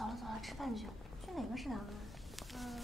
走了走了，吃饭去。去哪个食堂啊？嗯，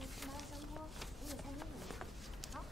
去吃麻辣香锅，那个餐厅怎么样？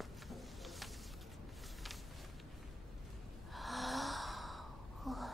好。啊！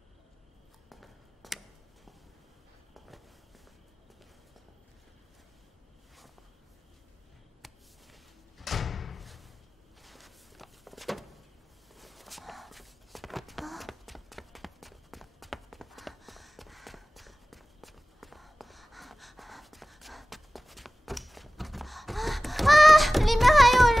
里面还有人，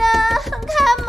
开门！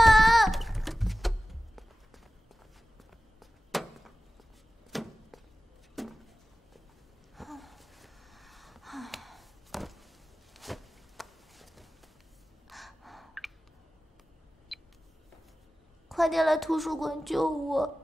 快点来图书馆救我！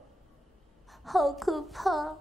好可怕！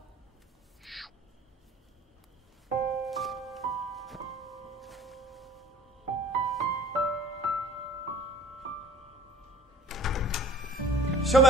小美，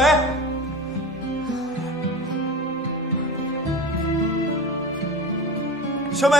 小美，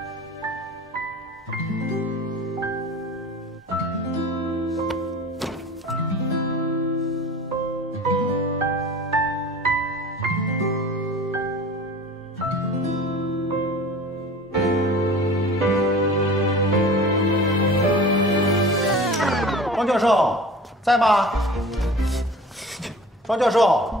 庄教授，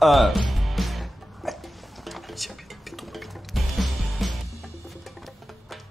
嗯，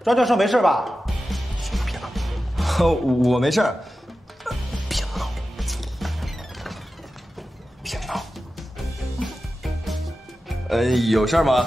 庄教授没事吧？别闹我没事儿。别闹，别闹。呃，有事吗？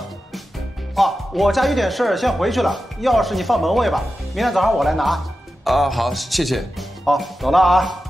啊，我家有点事儿，先回去了。钥匙你放门卫吧，明天早上我来拿。啊，好，谢谢。好，走了啊。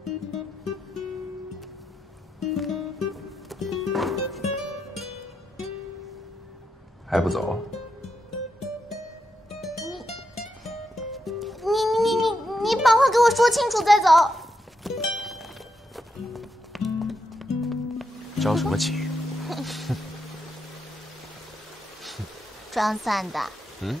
装蒜的，嗯，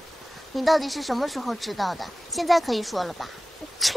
你到底是什么时候知道的？现在可以说了吧？切！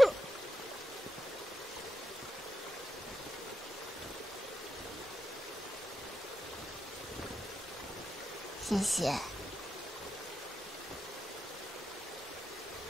谢谢。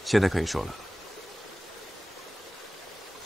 现在可以说了。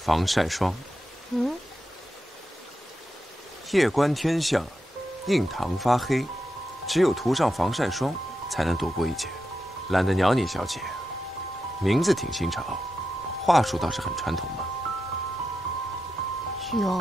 防晒霜，嗯，夜观天象，印堂发黑，只有涂上防晒霜才能躲过一劫。懒得鸟你小姐。名字挺新潮话术倒是很传统嘛。有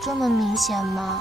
这么明显吗？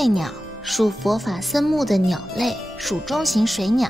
翠鸟属佛法森木的鸟类，属中型水鸟。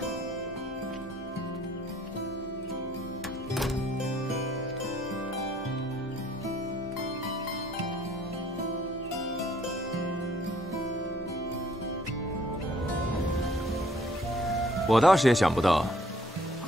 我倒是也想不到，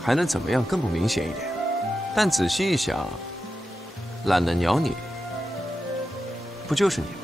还能怎么样更不明显一点。但仔细一想，懒得鸟你，不就是你吗？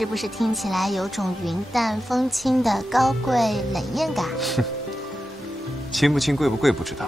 嗯，是不是听起来有种云淡风轻的高贵冷艳感？亲不亲贵不贵不知道，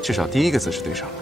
至少第一个字是对上了。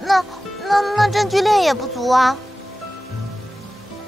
那那那证据链也不足啊。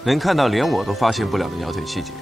能看到连我都发现不了的鸟腿细节，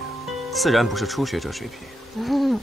自然不是初学者水平。嗯，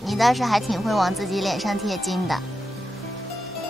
你倒是还挺会往自己脸上贴金的。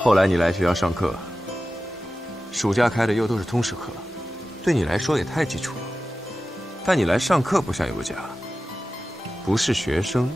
后来你来学校上课，暑假开的又都是通识课，对你来说也太基础了。但你来上课不像有个家，不是学生，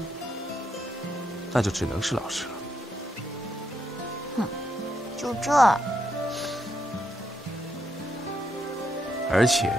那就只能是老师了。哼就这，而且，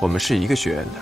我们是一个学院的。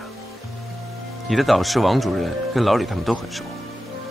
你的导师王主任跟老李他们都很熟。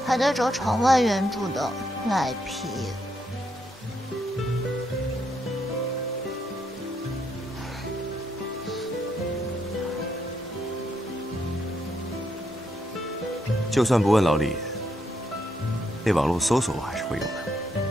还在找场外援助的赖皮。就算不问老李，那网络搜索我还是会用的。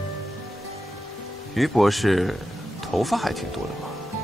于博士，头发还挺多的嘛。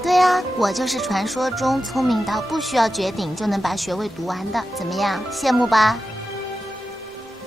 对呀、我就是传说中聪明到不需要绝顶就能把学位读完的，怎么样？羡慕吧？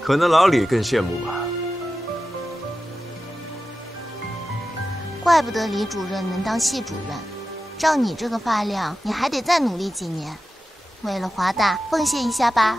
可能老李更羡慕吧。怪不得李主任能当系主任。照你这个发量，你还得再努力几年。为了华大，奉献一下吧。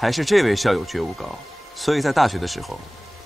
还是这位校友觉悟高，所以在大学的时候，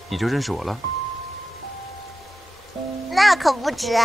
你就认识我了。那可不止。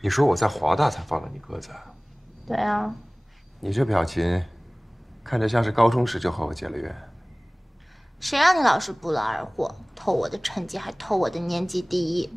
你说我在华大才放了你鸽子，对啊，你这表情，看着像是高中时就和我结了缘。谁让你老是不劳而获，偷我的成绩，还偷我的年级第一？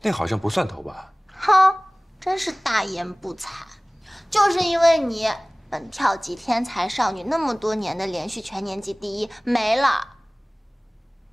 那好像不算偷吧？哼，真是大言不惭！就是因为你，本跳级天才少女那么多年的连续全年级第一没了。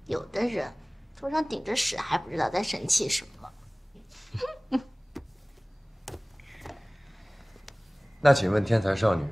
有的人头上顶着屎还不知道在生气什么。那请问天才少女，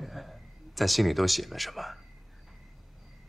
在信里都写了什么？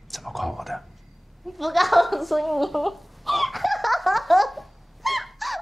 怎么夸我的？不告诉你，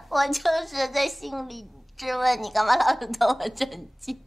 我就是在心里质问你，干嘛老是偷我成绩？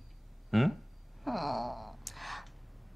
嗯嗯，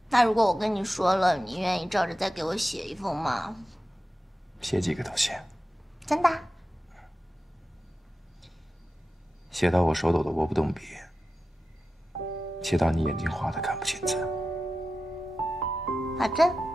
那如果我跟你说了，你愿意照着再给我写一封吗？写几个都行，真的啊？写到我手抖的握不动笔，写到你眼睛花的看不清字。保证。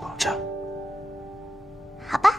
保证。好吧，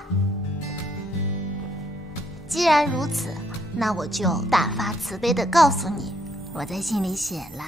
既然如此，那我就大发慈悲的告诉你，我在信里写了，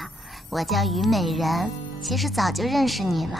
我叫虞美人，其实早就认识你了。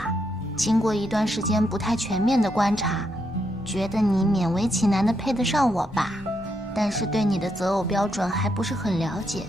经过一段时间不太全面的观察，觉得你勉为其难的配得上我吧，但是对你的择偶标准还不是很了解，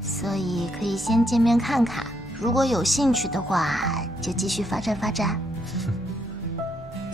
所以可以先见面看看。如果有兴趣的话，就继续发展发展。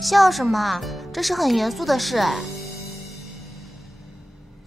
笑什么？这是很严肃的事哎。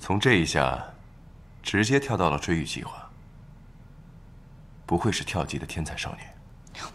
从这一下，直接跳到了追育计划。不愧是跳级的天才少年。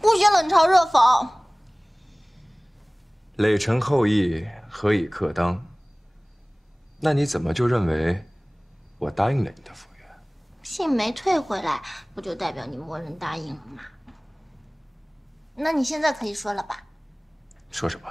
不许冷嘲热讽。累臣后裔，何以克当？那你怎么就认为我答应了你的复原？信没退回来，不就代表你默认答应了吗？那你现在可以说了吧？说什么？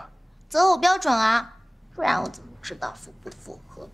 择偶标准啊，不然我怎么知道符不符合？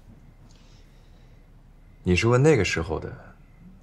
你是问那个时候的，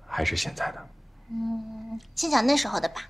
还是现在的？嗯，先讲那时候的吧，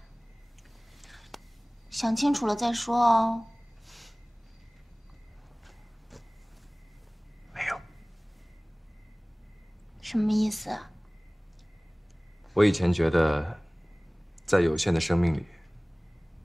想清楚了再说哦。没有。什么意思？我以前觉得，在有限的生命里，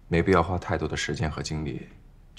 没必要花太多的时间和精力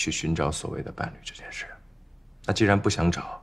去寻找所谓的伴侣这件事。那既然不想找，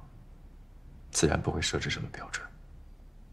自然不会设置什么标准。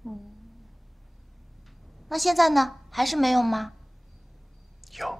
嗯，那现在呢？还是没有吗？有。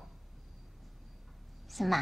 什么？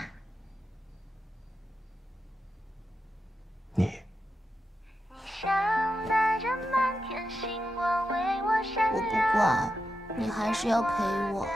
你。我不管，你还是要陪我。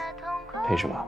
陪什么？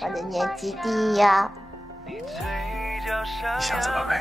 我的年纪低呀。你想怎么陪？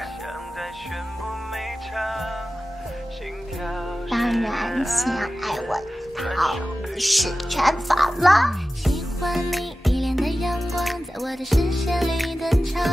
当然，想要爱我一套是全法了。喜欢你一脸的阳光，在我的视线里登场，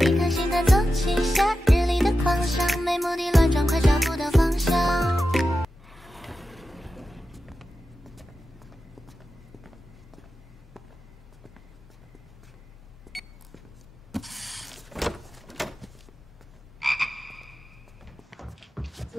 一颗心弹奏起夏日里的狂想，没目的乱撞，快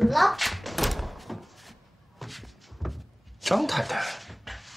怎么了？张太太，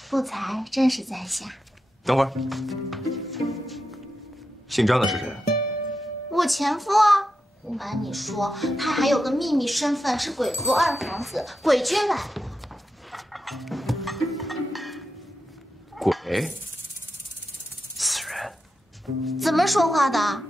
不才，正是在下。等会儿，姓张的是谁？我前夫啊！不瞒你说，他还有个秘密身份，是鬼族二皇子，鬼君来的。鬼？死人？怎么说话的？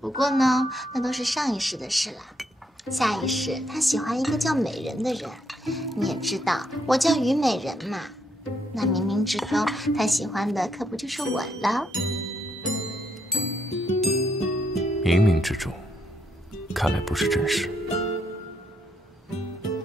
不过呢，那都是上一世的事了。下一世，他喜欢一个叫美人的人。你也知道，我叫虞美人嘛。那冥冥之中，他喜欢的可不就是我了？冥冥之中，看来不是真实。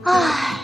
唉，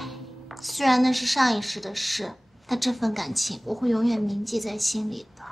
虽然那是上一世的事，但这份感情我会永远铭记在心里的。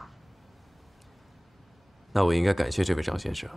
那我应该感谢这位张先生，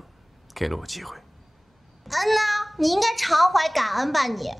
给了我机会。嗯呐，你应该常怀感恩吧？你，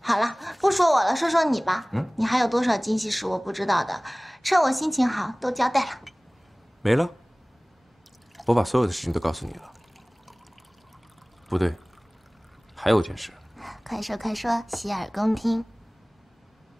好了，不说我了，说说你吧。嗯，你还有多少惊喜是我不知道的？趁我心情好，都交代了。没了。我把所有的事情都告诉你了。不对，还有件事。快说快说，洗耳恭听。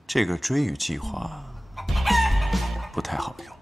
这个追雨计划不太好用，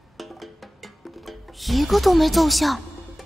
一个都没奏效。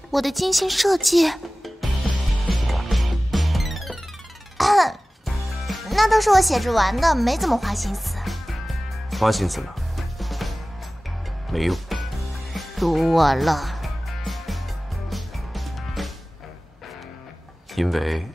我的精心设计。那都是我写着玩的，没怎么花心思。花心思了，没用。赌我了，因为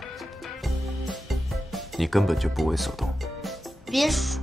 你根本就不为所动。别说，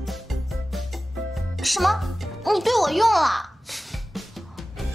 什么？你对我用了？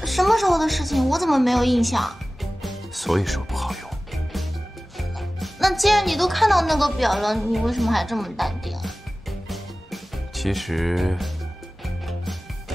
什么时候的事情？我怎么没有印象？所以说不。既然你都看到那个表了，你为什么还这么淡定？其实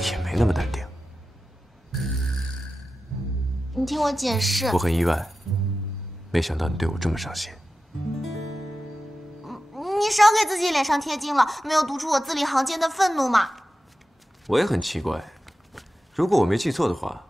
也没那么淡定。你听我解释。我很意外，没想到你对我这么上心。你少给自己脸上贴金了，没有读出我字里行间的愤怒吗？我也很奇怪，如果我没记错的话，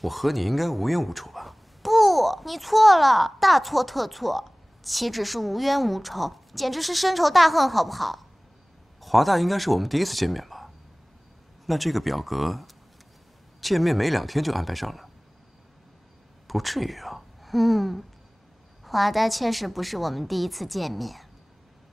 我和你应该无冤无仇吧？不，你错了，大错特错。岂止是无冤无仇，简直是深仇大恨，好不好？华大应该是我们第一次见面吧？那这个表格，见面没两天就安排上了，不至于啊。嗯，华大确实不是我们第一次见面，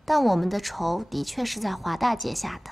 但我们的仇的确是在华大结下的。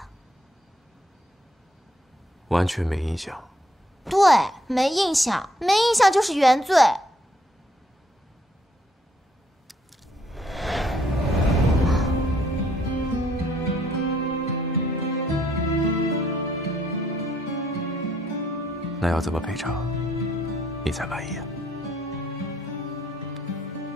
完全没印象。对，没印象，没印象就是原罪。那要怎么赔偿，你才满意啊？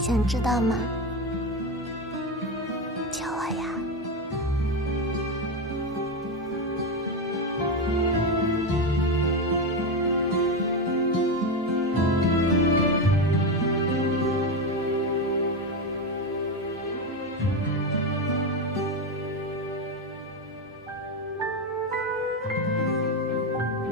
想知道吗？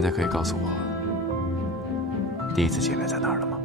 现在可以告诉我，第一次见面在哪儿了吗？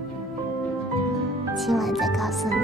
今晚再告诉你。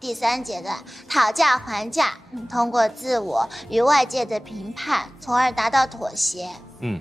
第三阶段，讨价还价，通过自我与外界的评判，从而达到妥协。嗯，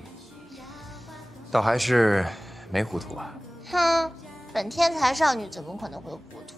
倒还是没糊涂啊。哼，本天才少女怎么可能会糊涂？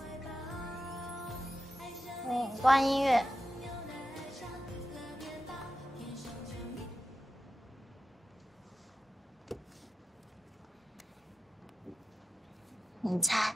嗯，关音乐。你猜，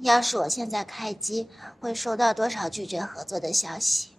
要是我现在开机，会收到多少拒绝合作的消息？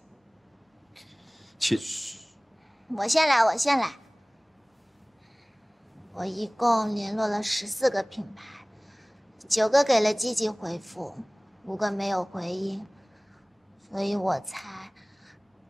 其我先来，我先来。我一共联络了十四个品牌，九个给了积极回复，五个没有回应，所以我猜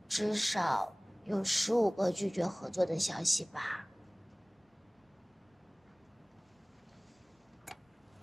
至少有十五个拒绝合作的消息吧。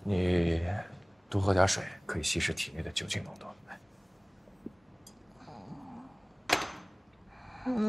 你多喝点水，可以稀释体内的酒精浓度。来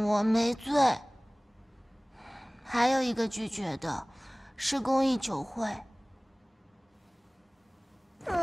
我没醉。还有一个拒绝的，是公益酒会。嗯，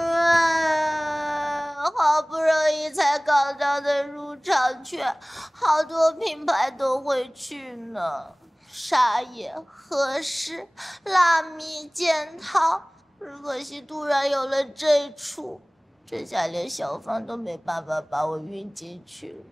好不容易才搞到的入场券，好多品牌都会去呢。沙野、和氏、辣米、剑涛，只可惜突然有了这出，这下连小芳都没办法把我运进去了。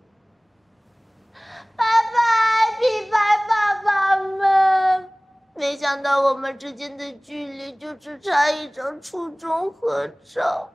拜拜，品牌爸爸们！没想到我们之间的距离就只差一张初中合照。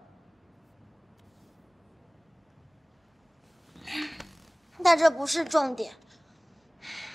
但这不是重点，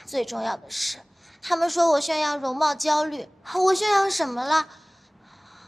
最重要的是，他们说我宣扬容貌焦虑，我宣扬什么了？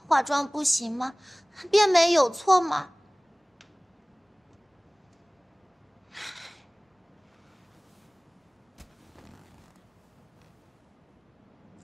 化妆不行吗？变美有错吗？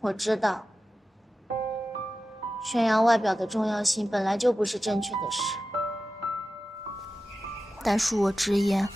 我知道，宣扬外表的重要性本来就不是正确的事，但恕我直言，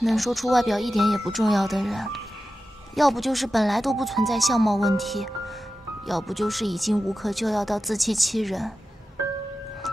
能说出外表一点也不重要的人，要不就是本来都不存在相貌问题，要不就是已经无可救药到自欺欺人。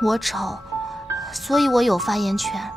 我丑，所以我有发言权。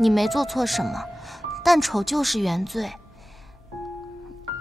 你没做错什么，但丑就是原罪，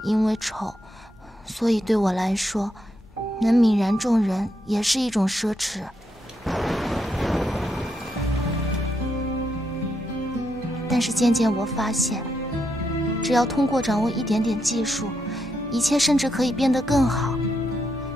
因为丑。所以对我来说，能泯然众人也是一种奢侈。但是渐渐我发现，只要通过掌握一点点技术，一切甚至可以变得更好。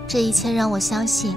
这一切让我相信，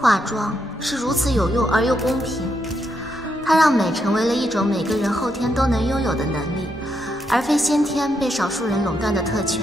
化妆是如此有用而又公平。它让美成为了一种每个人后天都能拥有的能力，而非先天被少数人垄断的特权。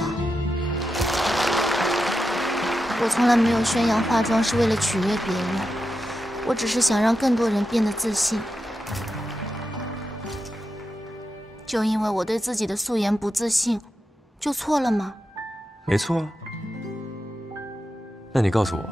我从来没有宣扬化妆是为了取悦别人，我只是想让更多人变得自信。就因为我对自己的素颜不自信，就错了吗？没错啊。那你告诉我，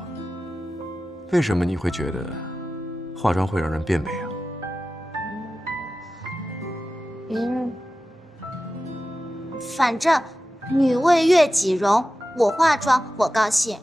为什么你会觉得化妆会让人变美啊？嗯，反正女为悦己容，我化妆我高兴。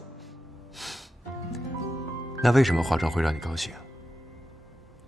那为什么化妆会让你高兴？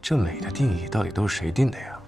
这美的定义到底都是谁定的呀？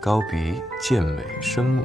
高鼻、健美、深目、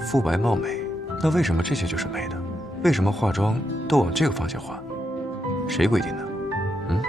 肤白貌美，那为什么这些就是美的？为什么化妆都往这个方向化？谁规定的？嗯？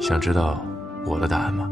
想知道我的答案吗？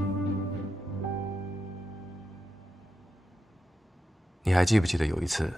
你还记不记得有一次？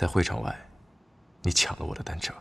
在会场外，你抢了我的单车。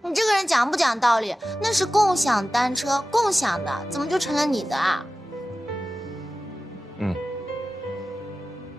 你这个人讲不讲道理？那是共享单车，共享的，怎么就成了你的啊？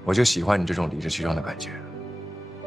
我就喜欢你这种理直气壮的感觉，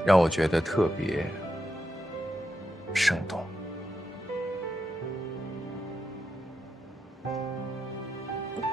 让我觉得特别生动。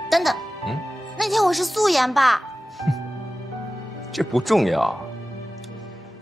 等等，嗯，那天我是素颜吧？这不重要。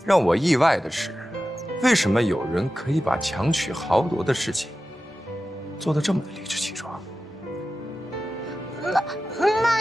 让我意外的是，为什么有人可以把强取豪夺的事情做得这么的理直气壮？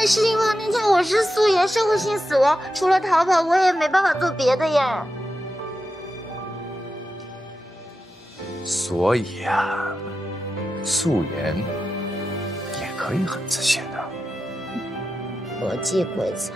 那是因为那天我是素颜，社会性死亡，除了逃跑，我也没办法做别的呀。所以啊，素颜也可以很自信的。我忌鬼才。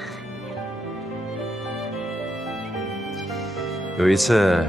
有一次，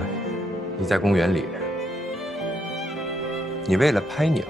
你在公园里，你为了拍鸟，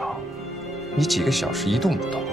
你几个小时一动不动。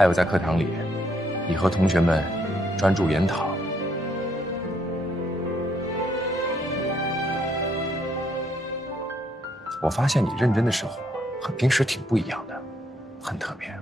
还有在课堂里，你和同学们专注研讨。我发现你认真的时候和平时挺不一样的，很特别。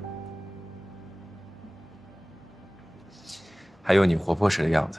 还有你活泼时的样子，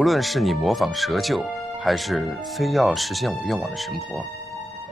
无论是你模仿蛇舅，还是非要实现我愿望的神婆，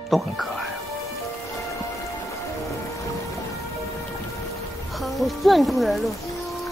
都很可爱啊。我算出来了，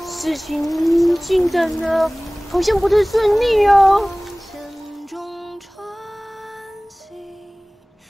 事情进展的好像不太顺利哦。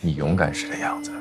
你勇敢时的样子，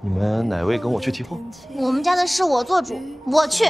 你们哪位跟我去提货？我们家的事我做主，我去。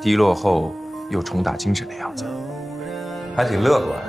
低落后又重打精神的样子，还挺乐观。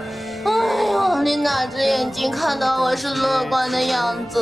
哎呦，你哪只眼睛看到我是乐观的样子？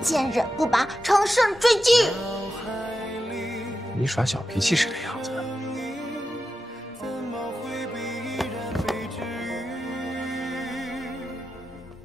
坚忍不拔，乘胜追击。你耍小脾气时的样子，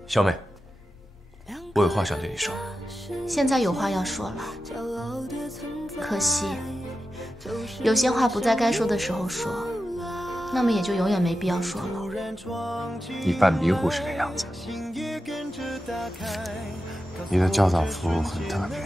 小美，我有话想对你说。现在有话要说了，可惜有些话不在该说的时候说，那么也就永远没必要说了。你犯迷糊时的样子，你的教导服很特别，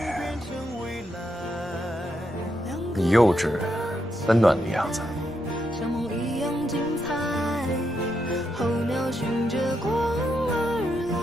你幼稚、温暖的样子，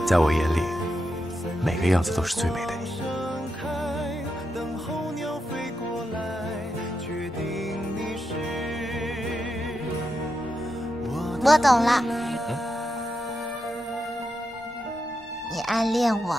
在我眼里，每个样子都是最美的我懂了，你暗恋我，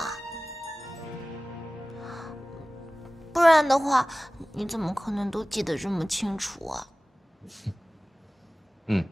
不然的话，你怎么可能都记得这么清楚啊？嗯，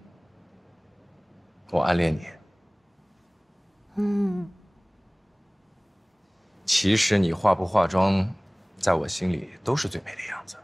我暗恋你。嗯，其实你化不化妆，在我心里都是最美的样子。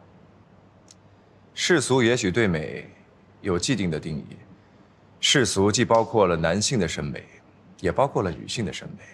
世俗也许对美有既定的定义，世俗既包括了男性的审美，也包括了女性的审美。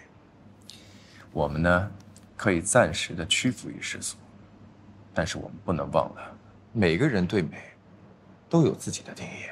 我们呢，可以暂时的屈服于世俗，但是我们不能忘了，每个人对美都有自己的定义。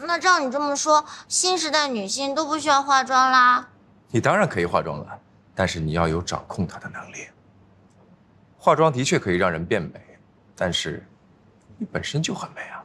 那照你这么说，新时代女性都不需要化妆啦？你当然可以化妆了，但是你要有掌控它的能力。化妆的确可以让人变美，但是你本身就很美啊。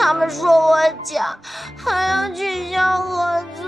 他们说我假，还要取消合作。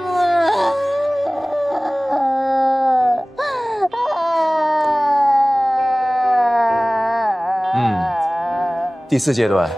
嗯，第四阶段，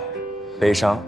悲伤。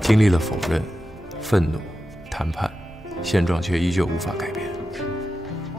经历了否认、愤怒、谈判，现状却依旧无法改变，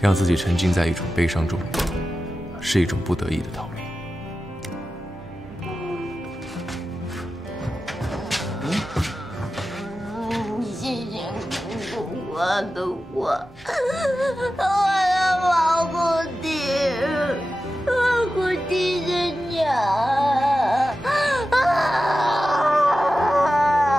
让自己沉浸在一种悲伤中，是一种不得已的逃离。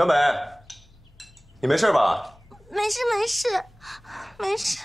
小美，你没事吧？没事没事没事。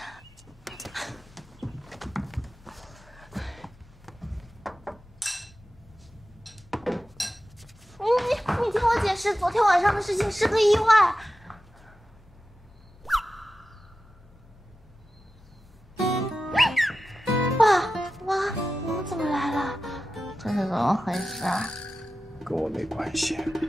你你你听我解释，昨天晚上的事情是个意外。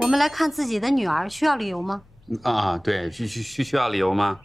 我们来看自己的女儿，需要理由吗？啊，对，需需需需要理由吗？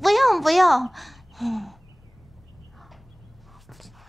不用不用。嗯，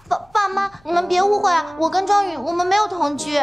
爸爸妈，你们别误会啊，我跟庄宇我们没有同居。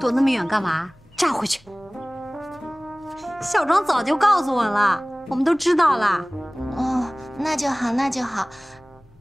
躲那么远干嘛？炸回去！小庄早就告诉我了，我们都知道了。哦，那就好，那就好。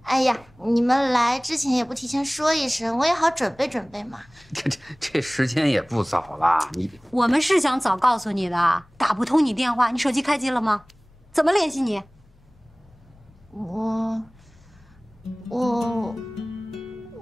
哎呀，你们来之前也不提前说一声，我也好准备准备嘛。这这这时间也不早了，你我们是想早告诉你的，打不通你电话，你手机开机了吗？怎么联系你？我我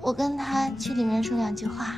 我跟他去里面说两句话。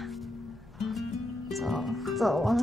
走走啊！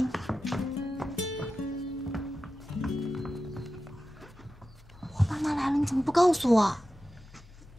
我爸妈来了，你怎么不告诉我？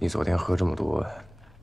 你昨天喝这么多，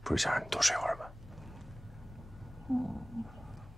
不是想让你多睡会儿吗？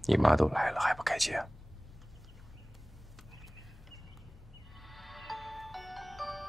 你妈都来了还不开机啊？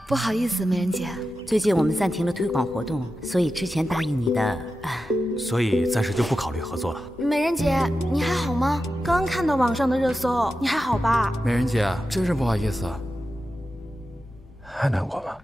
不好意思，美人姐，最近我们暂停了推广活动，所以之前答应你的，啊所以暂时就不考虑合作了。美人姐，你还好吗？刚刚看到网上的热搜，你还好吧？美人姐，真是不好意思。还难过吗？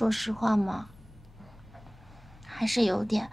说实话嘛，还是有点，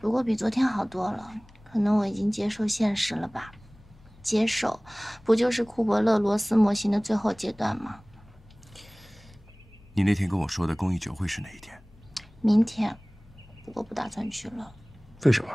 不过比昨天好多了。可能我已经接受现实了吧？接受，不就是库伯勒罗斯模型的最后阶段吗？你那天跟我说的公益酒会是哪一天？明天，不过不打算去了，为什么？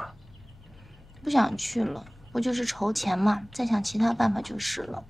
不想去了。不就是筹钱嘛，再想其他办法就是了。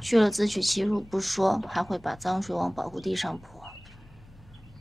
去了自取其辱不说，还会把脏水往保护地上泼。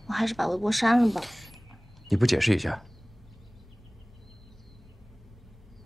我还是把微博删了吧。你不解释一下？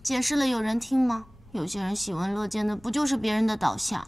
解释了有人听吗？有些人喜闻乐见的不就是别人的倒下？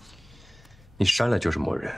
你删了就是默认，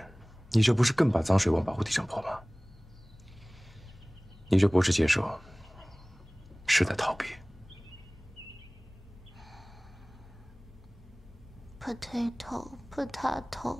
你这不是更把脏水往保护地上泼吗？你这不是接受，是在逃避。potato potato。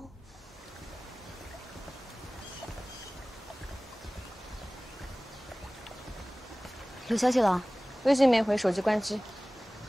有消息了，微信没回，手机关机，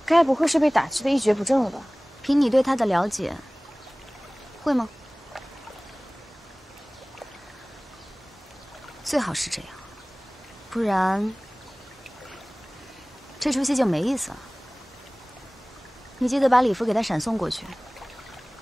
该不会是被打击的一蹶不振了吧？凭你对他的了解，会吗？最好是这样，不然这出戏就没意思了。你记得把礼服给他闪送过去，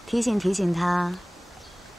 提醒提醒他，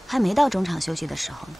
还没到中场休息的时候呢。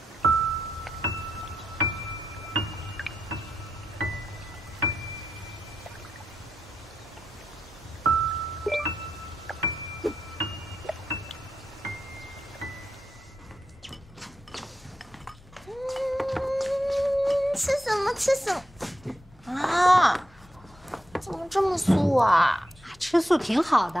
挺好的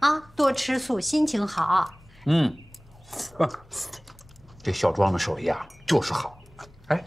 啊，多吃素心情好。嗯，这小庄的手艺啊，就是好。哎，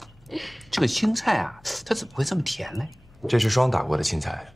这个青菜啊，它怎么会这么甜嘞？这是霜打过的青菜，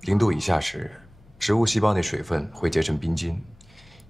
零度以下时，植物细胞内水分会结成冰晶，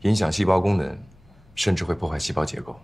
影响细胞功能，甚至会破坏细胞结构。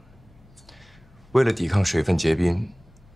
为了抵抗水分结冰，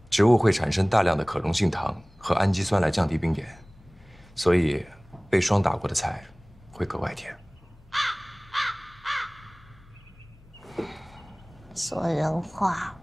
植物会产生大量的可溶性糖和氨基酸来降低冰点，所以被霜打过的菜会格外甜。说人话。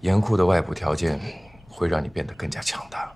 严酷的外部条件会让你变得更加强大。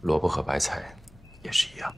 萝卜和白菜也是一样。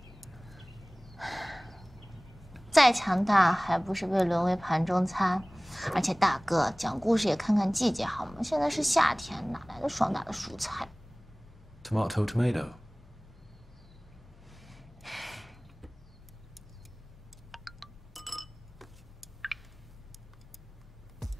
再强大，还不是被沦为盘中餐？而且大哥讲故事也看看季节好吗？现在是夏天，哪来的霜打的蔬菜？Tomato, tomato。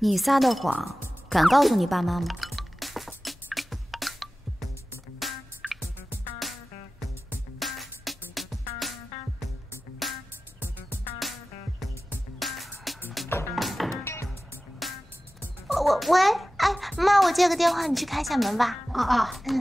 你撒的谎，敢告诉你爸妈吗？我我喂，哎妈，我接个电话，你去开一下门吧。啊啊，嗯，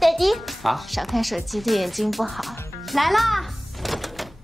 爹地啊，少看手机对眼睛不好。来啦！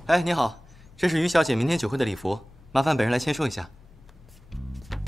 哎，你好，这是于小姐明天酒会的礼服，麻烦本人来签收一下。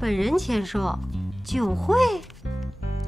本人签收，酒会？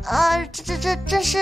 呃，这这这这是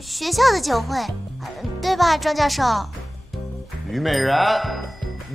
学校的酒会，呃对吧，庄教授？虞美人，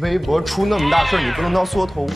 微博出那么大事，你不能当缩头乌。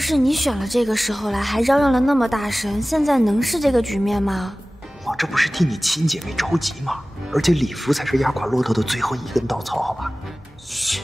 是你选了这个时候来，还嚷嚷了那么大声，现在能是这个局面吗？我这不是替你亲姐妹着急吗？而且礼服才是压垮骆驼的最后一根稻草，好吧？嘘，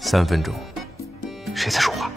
三分钟。谁在说话？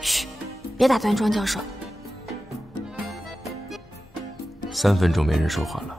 嘘，别打断庄教授。三分钟没人说话了。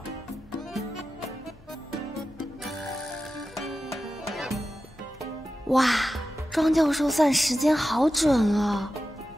庄教授算时间好准啊！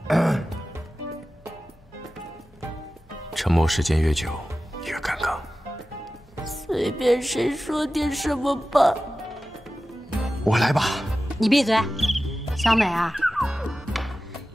沉默时间越久，越尴尬。随便谁说点什么吧。我来吧。你闭嘴，小美啊，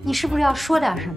你是不是要说点什么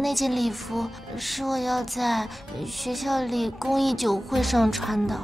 那件礼服是我要在学校里公益酒会上穿的。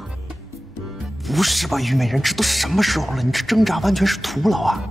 不是吧，虞美人，这都什么时候了？你这挣扎完全是徒劳啊！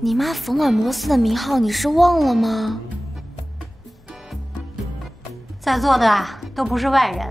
你妈福尔摩斯的名号你是忘了吗？在座的都不是外人，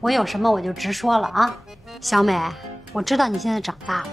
我有什么我就直说了啊。小美，我知道你现在长大了，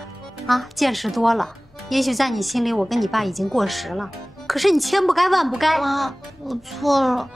啊，见识多了，也许在你心里我跟你爸已经过时了，可是你千不该万不该。妈，我错了，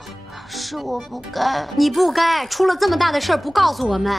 是我不该。你不该出了这么大的事儿不告诉我们。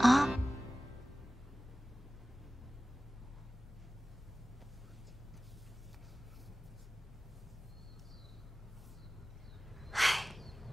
啊？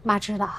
妈知道，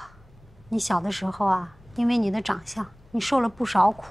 你小的时候啊，因为你的长相，你受了不少苦。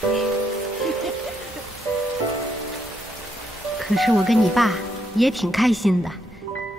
可是我跟你爸也挺开心的，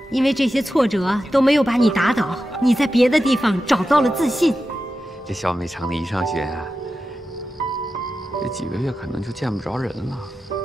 因为这些挫折都没有把你打倒，你在别的地方找到了自信。这小美厂里一上学啊，这几个月可能就见不着人了。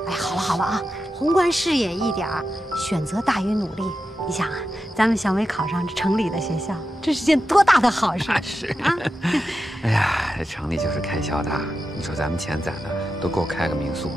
哎，好了好了啊，宏观视野一点儿，选择大于努力。你想啊，咱们小美考上城里的学校，这是件多大的好事 是啊！哎呀，这城里就是开销大，你说咱们钱攒的都够开个民宿了，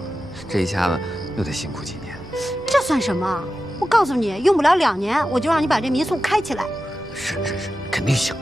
这一下子又得辛苦几年。这算什么？我告诉你，用不了两年，我就让你把这民宿开起来。是是是，肯定行。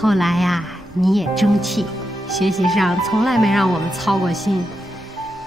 后来呀，你也争气，学习上从来没让我们操过心，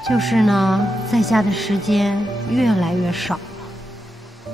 就是呢，在家的时间越来越少了。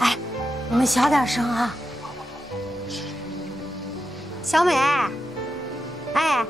哎，你们小点声啊！小美，哎，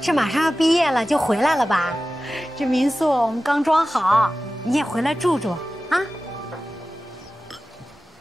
这马上要毕业了，就回来了吧？这民宿我们刚装好，你也回来住住啊？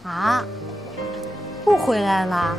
啊？不回来了？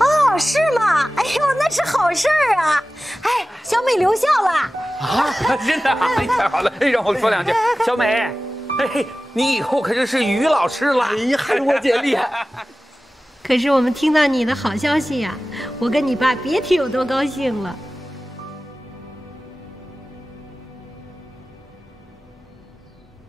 哦，是吗？哎呦，那是好事儿啊！哎，小美留校了啊！真的？哎，太好了！哎，让我说两句，小美，哎，你以后可就是于老师了。哎呀，还是我姐厉害。可是我们听到你的好消息呀，我跟你爸别提有多高兴了。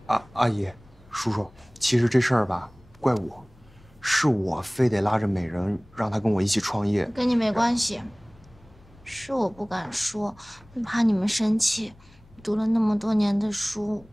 阿阿姨，叔叔，其实这事儿吧，怪我，是我非得拉着美人让她跟我一起创业。跟你没关系，是我不敢说，怕你们生气。读了那么多年的书，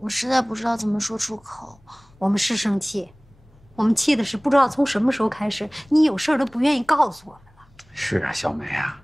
我实在不知道怎么说出口。我们是生气，我们气的是不知道从什么时候开始，你有事儿都不愿意告诉我们了。是啊，小梅啊，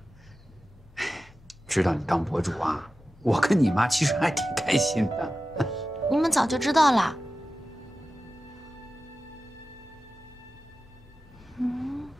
知道你当博主啊，我跟你妈其实还挺开心的。你们早就知道了。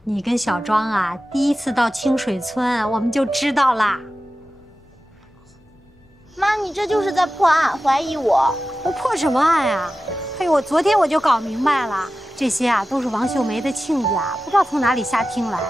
你跟小庄啊，第一次到清水村，我们就知道啦。妈，你这就是在破案，怀疑我。我破什么案呀？哎呦，我昨天我就搞明白了，这些啊都是王秀梅的亲家，不知道从哪里瞎听来，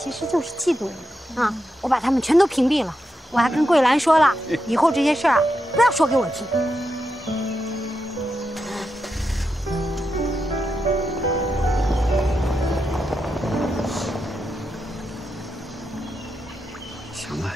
其实就是嫉妒你啊！我把他们全都屏蔽了，我还跟桂兰说了，以后这些事儿啊不要说给我听。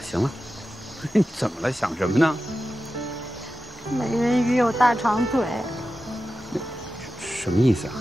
行了 你怎么了？想什么呢？美人鱼有大长腿，什么意思啊？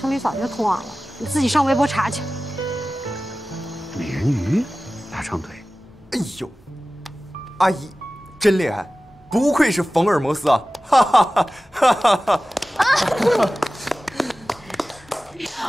村里早就通网了，你自己上微博查去。美人鱼，大长腿。哎呦，阿姨真厉害，不愧是福尔摩斯啊！哈哈哈哈哈哈！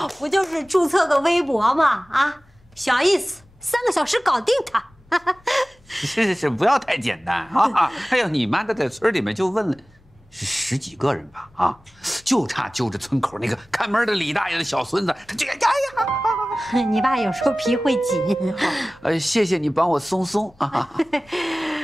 不就是注册个微博吗？啊，小意思，三个小时搞定他。是是是，不要太简单啊！哎呦，你妈的，在村里面就问了十十几个人吧，啊，就差揪着村口那个看门的李大爷的小孙子，他就哎呀，你爸有时候皮会紧。呃，谢谢你帮我松松啊。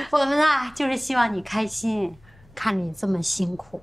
我们啊，就是希望你开心，看着你这么辛苦，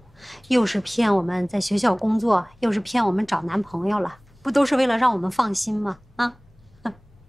又是骗我们在学校工作，又是骗我们找男朋友了，不都是为了让我们放心吗？啊，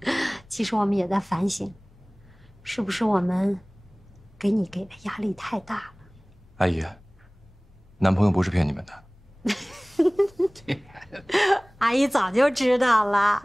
其实我们也在反省。是不是我们给你给的压力太大了？阿姨，男朋友不是骗你们的。阿姨早就知道了。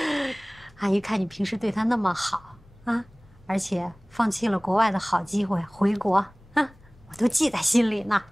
阿姨看你平时对他那么好啊，而且放弃了国外的好机会回国啊，我都记在心里呢。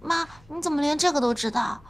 妈，你怎么连这个都知道？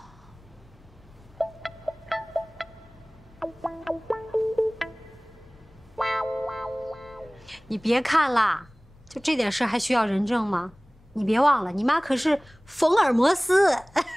你别看了，就这点事还需要人证吗？你别忘了，你妈可是福尔摩斯。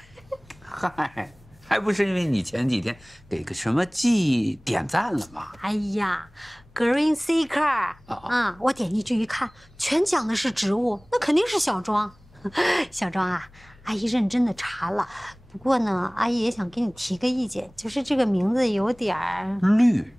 嗨，还不是因为你前几天给个什么记点赞了吗？哎呀，Green Seeker 啊！我点进去一看，全讲的是植物，那肯定是小庄。小庄啊，阿姨认真的查了。不过呢，阿姨也想给你提个意见，就是这个名字有点儿绿。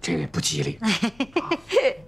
这个不吉利，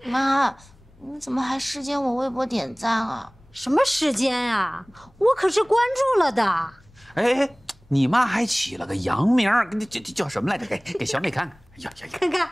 妈，你怎么还视奸我微博点赞啊？什么时间呀？我可是关注了的。哎，你妈还起了个洋名儿，这这叫什么来着？给给小美看看。哎呀呀呀！看看，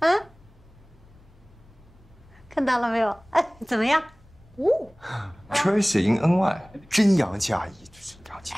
嗯，看到了没有？哎，怎么样？哦，这儿写音 NY，真洋气阿姨，真洋气。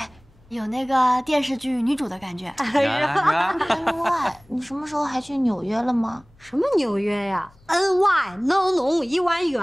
有那个电视剧女主的感觉。哎呀，N Y，你什么时候还去纽约了吗？什么纽约呀？N Y，农农一万元。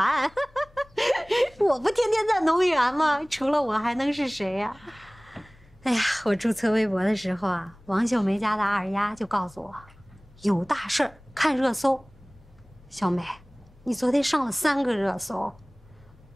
我不天天在农园吗？除了我还能是谁呀？哎呀，我注册微博的时候啊，王秀梅家的二丫就告诉我，有大事儿看热搜。小美，你昨天上了三个热搜。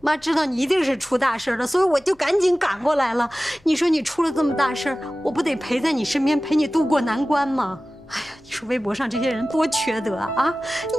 妈知道你一定是出大事了，所以我就赶紧赶过来了。你说你出了这么大事我不得陪在你身边，陪你渡过难关吗？哎呀，你说微博上这些人多缺德啊！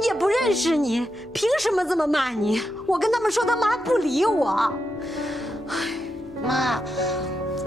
也不认识你，凭什么这么骂你？我跟他们说，他妈不理我。哎，妈，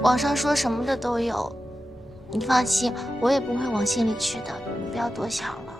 网上说什么的都有，你放心，我也不会往心里去的，你不要多想了。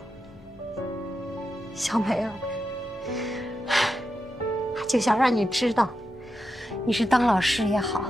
小梅啊。就想让你知道，你是当老师也好，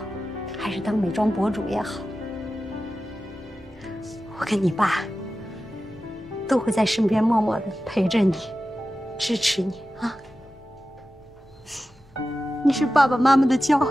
还是当美妆博主也好，我跟你爸都会在身边默默的陪着你，支持你啊！你是爸爸妈妈的骄傲。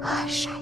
啊，傻。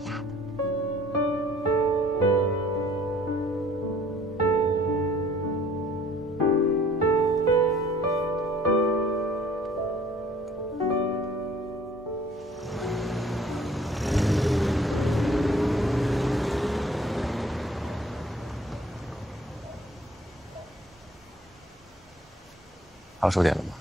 好收点了吗？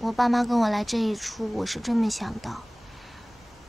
我爸妈跟我来这一出，我是真没想到。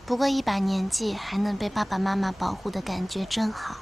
不过一把年纪还能被爸爸妈妈保护的感觉真好。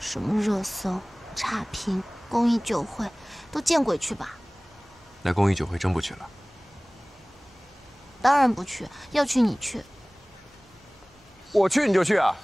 什么热搜、差评、公益酒会，都见鬼去吧！那公益酒会真不去了？当然不去，要去你去。我去你就去啊？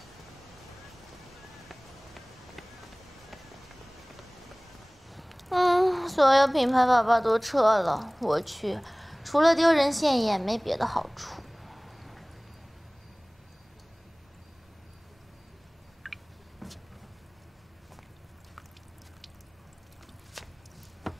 嗯，所有品牌宝宝都撤了，我去，除了丢人现眼，没别的好处。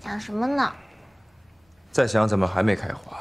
想什么呢？在想怎么还没开花。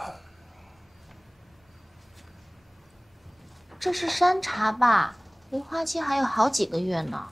这是山茶吧？离花期还有好几个月呢。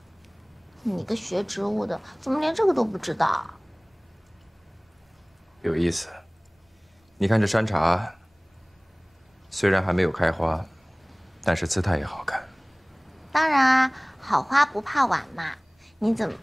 你个学植物的，怎么连这个都不知道？有意思，你看这山茶，虽然还没有开花，但是姿态也好看。当然啊，好花不怕晚嘛。你怎么？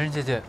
美人姐姐，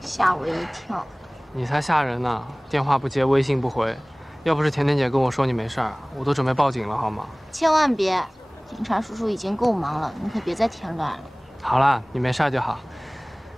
吓我一跳！你才吓人呢！电话不接，微信不回，要不是甜甜姐跟我说你没事儿，我都准备报警了，好吗？千万别！警察叔叔已经够忙了，你可别再添乱了。好了，你没事就好。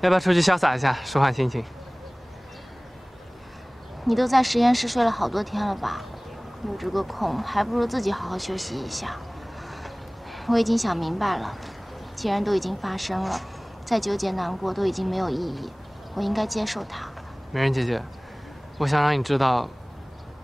要不要出去潇洒一下，舒缓心情？你都在实验室睡了好多天了吧？有这个空，还不如自己好好休息一下。我已经想明白了，既然都已经发生了。再纠结难过都已经没有意义，我应该接受他。美人姐姐，我想让你知道，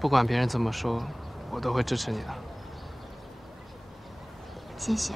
不管别人怎么说，我都会支持你的。谢谢。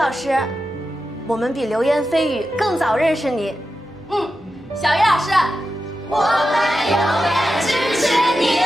老师，我们比流言蜚语更早认识你。嗯，小鱼老师，我们永远支持你。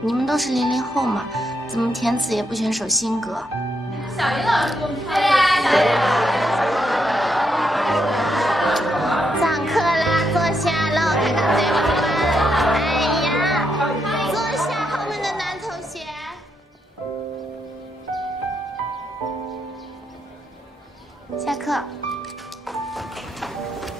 你们都是零零后嘛，怎么填词也不选首新歌？小鱼老师，对呀，小鱼老师。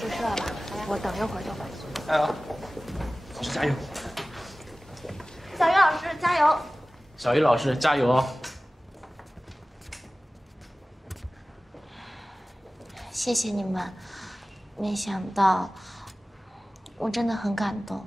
宿舍吧，我等一会儿就回去。加油！老师加油！小鱼老师加油！小鱼老师加油哦！谢谢你们，没想到，我真的很感动。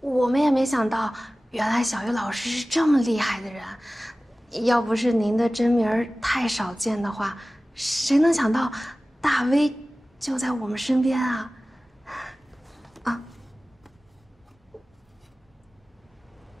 我们也没想到，原来小鱼老师是这么厉害的人。要不是您的真名太少见的话，谁能想到大威就在我们身边啊？啊，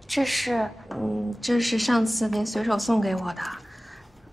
这是，嗯，这是上次您随手送给我的。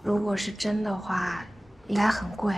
如果是真的话，应该很贵。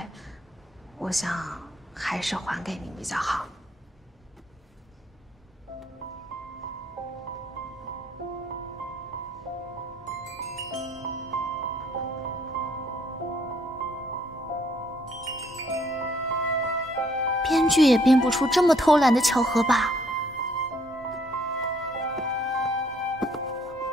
我想还是还给您比较好。剧也编不出这么偷懒的巧合吧？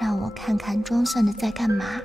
让我看看装蒜的在干嘛。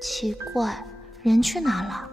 奇怪，人去哪了？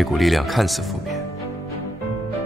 这股力量看似负面，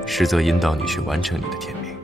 实则引导你去完成你的天命。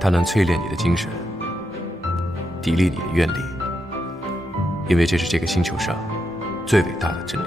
它能淬炼你的精神，砥砺你的愿力，因为这是这个星球上最伟大的真理。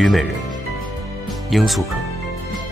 虞美人，罂粟壳，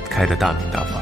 开得大明大方，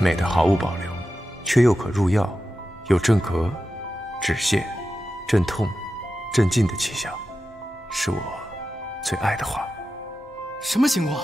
美得毫无保留，却又可入药，有镇咳、止泻、镇痛、镇静的奇效，是我最爱的花。什么情况？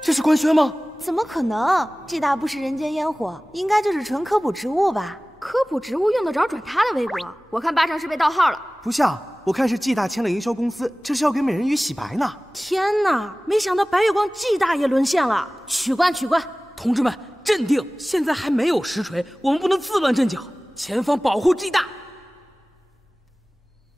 这是官宣吗？怎么可能？这大不食人间烟火，应该就是纯科普植物吧？科普植物用得着转他的微博？我看八成是被盗号了。不像，我看是季大签了营销公司，这是要给美人鱼洗白呢。天哪！没想到白月光季大也沦陷了，取关取关！同志们，镇定！现在还没有实锤，我们不能自乱阵脚，前方保护季大。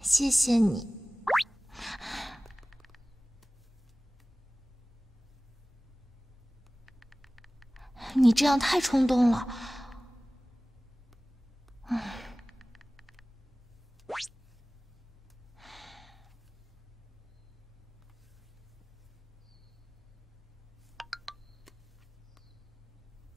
谢谢你。你这样太冲动了。嗯。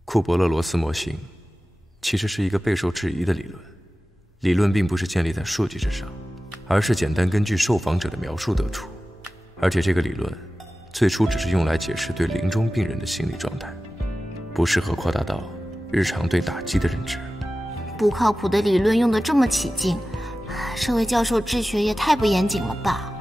库伯勒罗斯模型其实是一个备受质疑的理论，理论并不是建立在数据之上，而是简单根据受访者的描述得出，而且这个理论最初只是用来解释对临终病人的心理状态。不适合扩大到日常对打击的认知。不靠谱的理论用的这么起劲，这位教授治学也太不严谨了吧？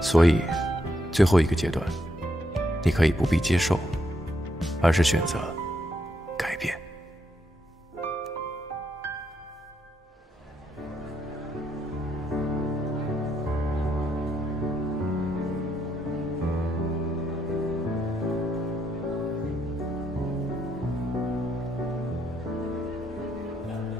所以，最后一个阶段，你可以不必接受，而是选择改变。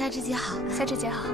夏芝姐好，夏芝姐好。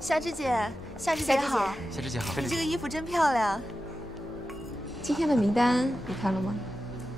夏芝姐，夏芝姐好，夏芝姐好。你这个衣服真漂亮。今天的名单你看了吗？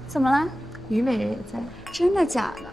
怎么了？虞美人也在。真的假的？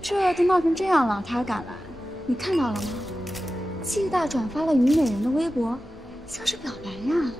这都闹成这样了，他还敢来？你看到了吗？季大转发了虞美人的微博，像是表白呀。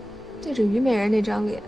对着虞美人那张脸，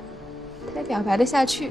他也表白得下去？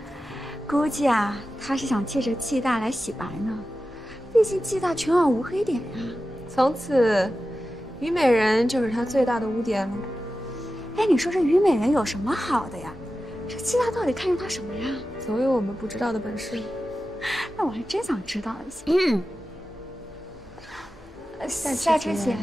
估计啊，他是想借着季大来洗白呢。毕竟季大全网无黑点呀。从此，虞美人就是他最大的污点了。哎，你说这虞美人有什么好的呀？这季大到底看上她什么呀？总有我们不知道的本事。那我还真想知道一下。嗯。夏之姐，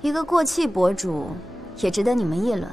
一个过气博主，也值得你们议论。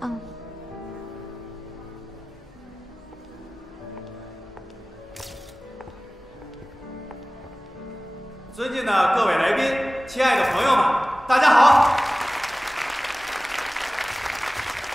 嗯。尊敬的各位来宾，亲爱的朋友们，大家好！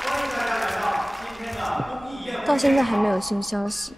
欢迎大家来到今天的公益宴会。到现在还没有新消息，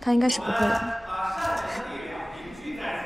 他应该是不会来。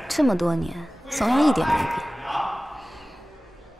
这么多年，怂样一点没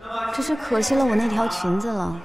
变，只是可惜了我那条裙子了。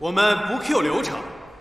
我们不 Q 流程，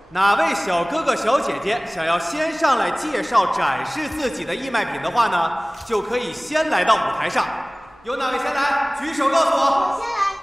哪位小哥哥小姐姐想要先上来介绍展示自己的义卖品的话呢，就可以先来到舞台上。有哪位先来？举手告诉我。先来。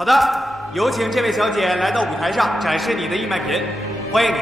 好的，有请这位小姐来到舞台上展示你的义卖品，欢迎你。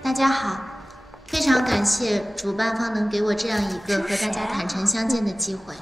大家好，非常感谢主办方能给我这样一个和大家坦诚相见的机会。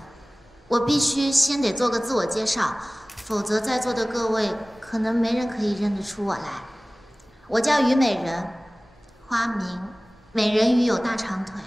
我必须先得做个自我介绍，否则在座的各位可能没人可以认得出我来。我叫虞美人，花名美人鱼，有大长腿。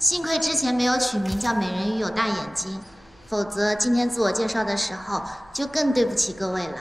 幸亏之前没有取名叫美人鱼有大眼睛，否则今天自我介绍的时候就更对不起各位了。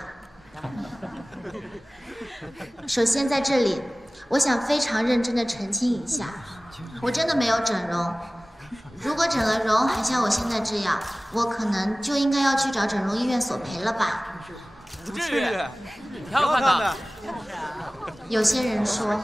首先在这里，我想非常认真的澄清一下，我真的没有整容。如果整了容还像我现在这样，我可能就应该要去找整容医院索赔了吧？不至于，挺好看的。有些人说，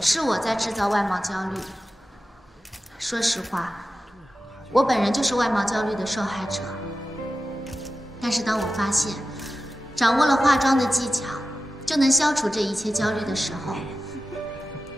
是我在制造外貌焦虑。说实话，我本人就是外貌焦虑的受害者。但是当我发现，掌握了化妆的技巧，就能消除这一切焦虑的时候，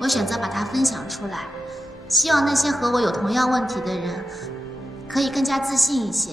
我选择把它分享出来，希望那些和我有同样问题的人，可以更加自信一些。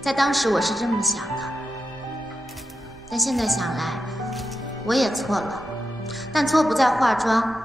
在当时我是这么想的，但现在想来，我也错了。但错不在化妆，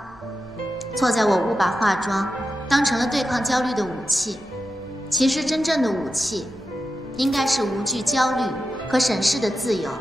错在我误把化妆当成了对抗焦虑的武器。其实真正的武器，应该是无惧焦虑和审视的自由。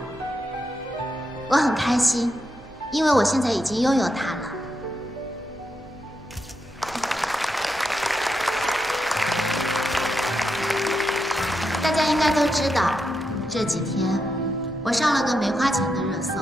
我很开心，因为我现在已经拥有它了。大家应该都知道，这几天我上了个没花钱的热搜。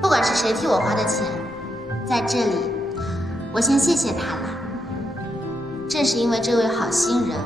不管是谁替我花的钱，在这里，我先谢谢他了。正是因为这位好心人，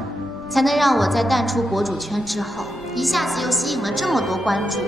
才能让我在淡出博主圈之后，一下子又吸引了这么多关注，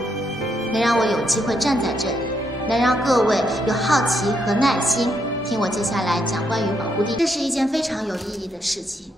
能让我有机会站在这里，能让各位有好奇和耐心听我接下来讲关于保护地，这是一件非常有意义的事情。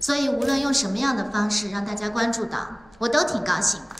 所以无论用什么样的方式让大家关注到，我都挺高兴的。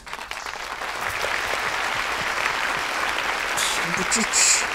恬不知耻！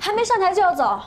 还没上台就要走，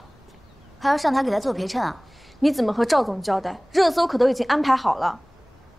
还要上台给他做陪衬啊？你怎么和赵总交代？热搜可都已经安排好了，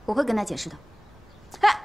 我会跟他解释的。哎，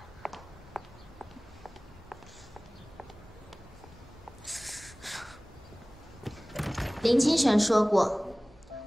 林清玄说过：“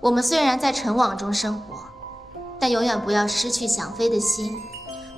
我们虽然在尘网中生活，但永远不要失去想飞的心，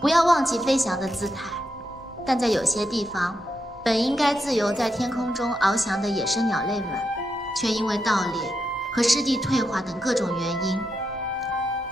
不要忘记飞翔的姿态。但在有些地方，本应该自由在天空中翱翔的野生鸟类们，却因为盗猎和湿地退化等各种原因，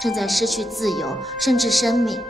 正在失去自由，甚至生命。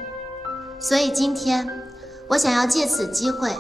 所以今天，我想要借此机会，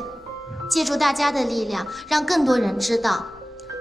借助大家的力量，让更多人知道，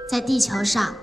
在地球上，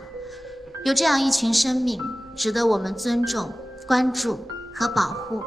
有这样一群生命，值得我们尊重、关注和保护。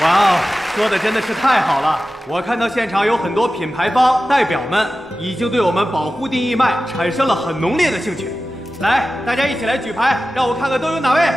哇哦，说的真的是太好了！我看到现场有很多品牌方代表们已经对我们保护地义卖产生了很浓烈的兴趣。来，大家一起来举牌，让我看看都有哪位。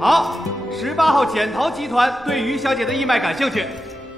好，十八号简桃集团对于小姐的义卖感兴趣，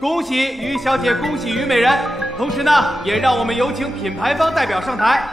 恭喜于小姐，恭喜于美人。同时呢，也让我们有请品牌方代表上台，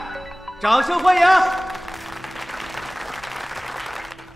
掌声欢迎。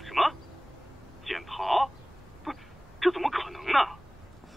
什么？简桃？不是，这怎么可能？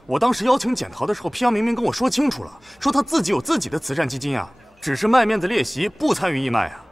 我当时邀请简桃的时候，皮阳明明跟我说清楚了，说他自己有自己的慈善基金啊，只是卖面子列席，不参与义卖啊。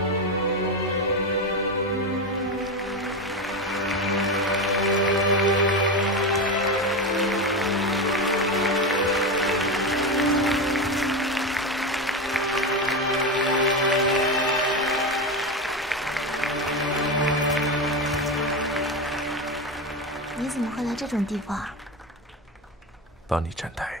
帮你站台。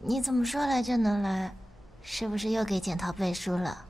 你怎么说来就能来？是不是又给简涛背书了？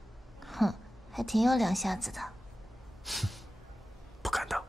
哼，还挺有两下子的。不敢当。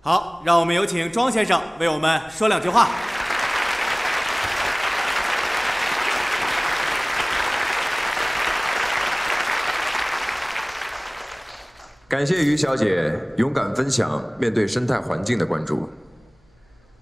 好，让我们有请庄先生为我们说两句话。感谢于小姐勇敢分享面对生态环境的关注。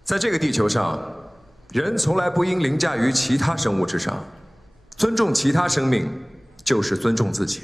在这个地球上，人从来不应凌驾于其他生物之上，尊重其他生命就是尊重自己。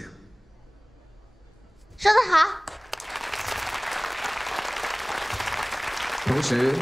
说得好。同时，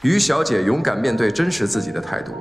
于小姐勇敢面对真实自己的态度，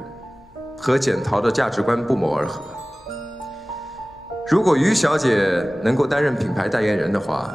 和简桃的价值观不谋而合。如果于小姐能够担任品牌代言人的话，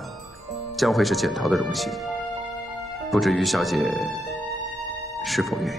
将会是简桃的荣幸。不知于小姐是否愿意？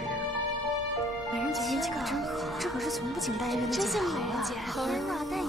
美人姐运气可真好，这可是从不请代言人的真简豪像美人姐啊！好人啊，代言。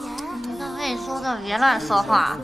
各位说的别乱说话。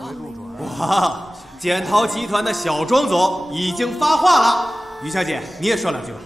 哇，简桃集团的小庄总已经发话了，于小姐你也说两句吧。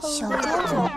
小庄总，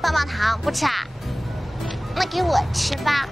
棒棒糖不吃啊？那给我吃吧。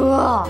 哥，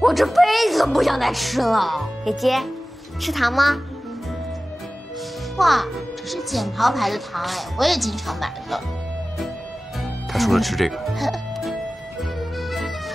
我这辈子都不想再吃了。姐姐，吃糖吗？哇，这是简桃牌的糖哎，我也经常买的。他说了吃这个。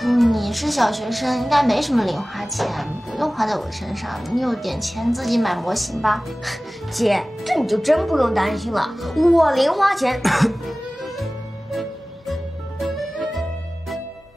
你是小学生，应该没什么零花钱，不用花在我身上。你有点钱自己买模型吧。姐，这你就真不用担心了，我零花钱。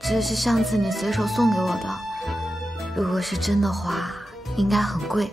这是上次你随手送给我的，如果是真的话，应该很贵。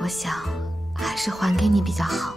我想还是还给你比较好。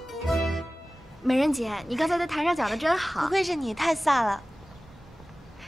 美人姐，你刚才在台上讲的真好，不愧是你，太飒了。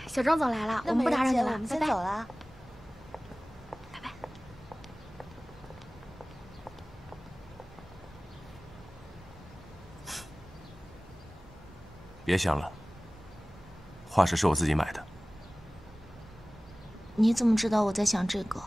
小庄总来了，我们不打扰你了，我们先拜拜走了。别想了，画室是我自己买的。你怎么知道我在想这个？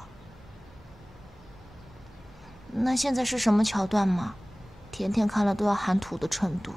那现在是什么桥段吗？甜甜看了都要喊土的程度。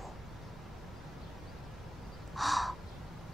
啊！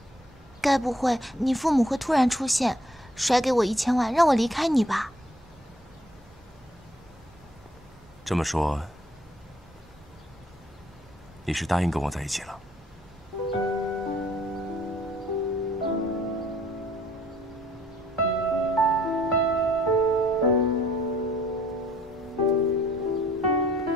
该不会你父母会突然出现，甩给我一千万，让我离开你吧？这么说，你是答应跟我在一起了？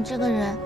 你这个人，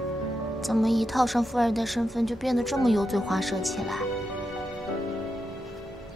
怎么一套上富二代身份就变得这么油嘴滑舌起来？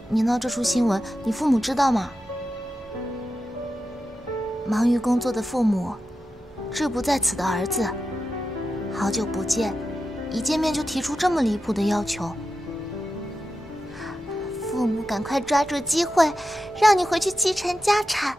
你闹这出新闻，你父母知道吗？忙于工作的父母，志不在此的儿子，好久不见，一见面就提出这么离谱的要求。父母赶快抓住机会，让你回去继承家产。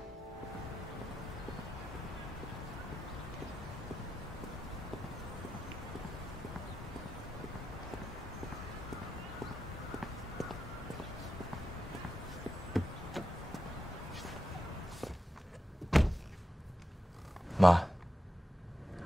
妈，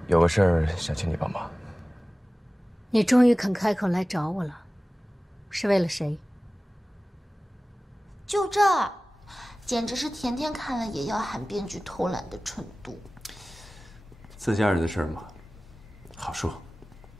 有个事儿想请你帮忙。你终于肯开口来找我了，是为了谁？就这儿，简直是甜甜看了也要喊编剧偷懒的程度。自家人的事儿嘛，好说。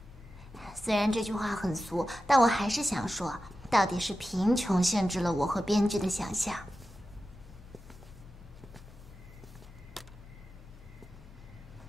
虽然这句话很俗，但我还是想说，到底是贫穷限制了我和编剧的想象。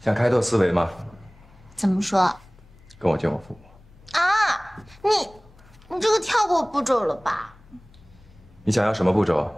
想开拓思维吗？怎么说？跟我见我父母。啊，你，你这个跳过步骤了吧？你想要什么步骤，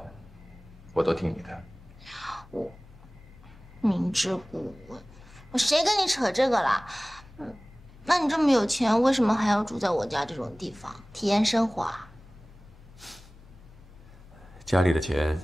我都听你的。我明知故问，我谁跟你扯这个了？嗯，那你这么有钱，为什么还要住在我家这种地方体验生活啊？家里的钱，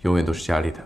永远都是家里的，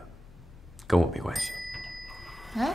跟我没关系。嗯。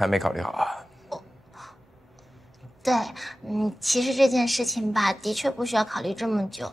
还没考虑好啊？对，嗯，其实这件事情吧，的确不需要考虑这么久。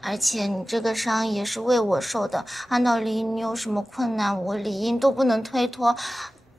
而且你这个伤也是为我受的，按道理你有什么困难，我理应都不能推脱。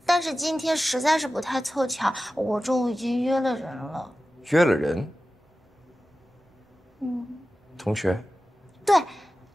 但是今天实在是不太凑巧，我中午已经约了人了。约了人？嗯，同学？对。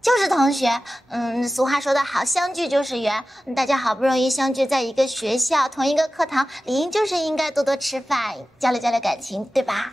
就是同学，嗯，俗话说得好，相聚就是缘。大家好不容易相聚在一个学校，同一个课堂，理应就是应该多多吃饭，交流交流感情，对吧？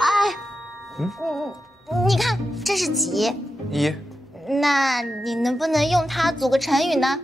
哎，嗯，你看这是几？一。那你能不能用它组个成语呢？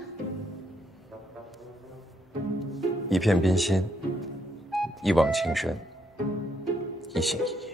一片冰心，一往情深，一心一意。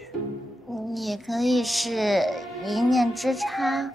也可以是一念之差，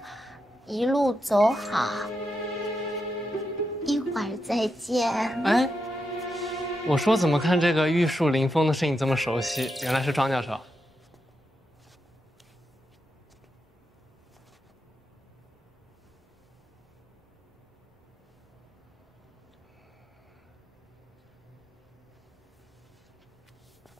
一路走好，一会儿再见。哎，我说怎么看这个玉树临风的身影这么熟悉？原来是庄教授。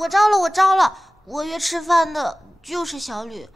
我招了，我招了！我约吃饭的就是小吕，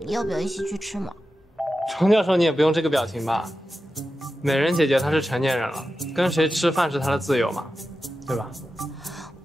你要不要一起去吃嘛？庄教授，你也不用这个表情吧？美人姐姐她是成年人了，跟谁吃饭是她的自由嘛，对吧？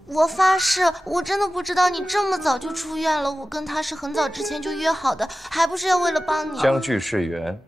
我发誓，我真的不知道你这么早就出院了。我跟他是很早之前就约好的，还不是要为了帮你。相聚是缘。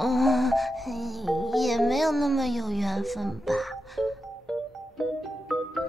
嗯，也没有那么有缘分吧，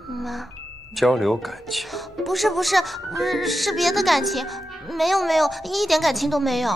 妈。交流感情？不是不是不是，是别的感情。没有没有，一点感情都没有。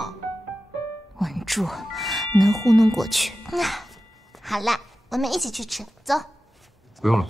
稳住，能糊弄过去。好了，我们一起去吃，走。不用了。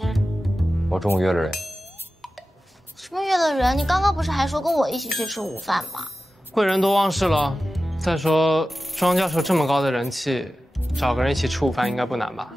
我中午约了人。什么约了人？你刚刚不是还说跟我一起去吃午饭吗？贵人多忘事了。再说庄教授这么高的人气，找个人一起吃午饭应该不难吧？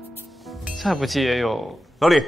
再不济也有老李。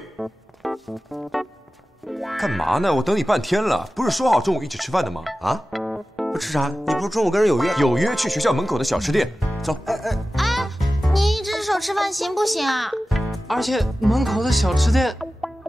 干嘛呢？我等你半天了，不是说好中午一起吃饭的吗？啊？不吃啥？你不是中午跟人有约？有约去学校门口的小吃店。走。哎哎哎！你一只手吃饭行不行啊？而且门口的小吃店。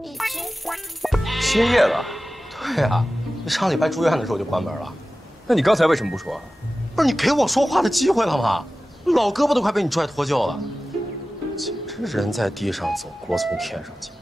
已经歇业了，对呀，上礼拜住院的时候就关门了。那你刚才为什么不说？不是你给我说话的机会了吗？老胳膊都快被你拽脱臼了，简直人在地上走，锅从天上降。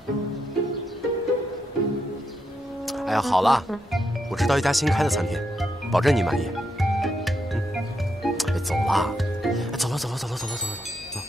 哎呀，好了，我知道一家新开的餐厅，保证你满意。哎，走了，哎，走了，走了，走了，走了，走了，走。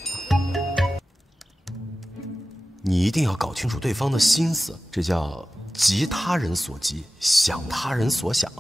你一定要搞清楚对方的心思，这叫急他人所急，想他人所想。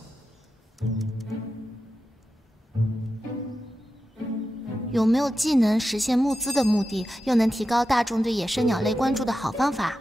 有没有既能实现募资的目的，又能提高大众对野生鸟类关注的好方法？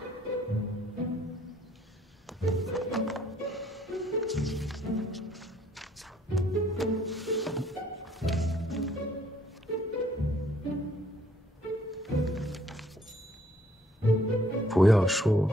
不要说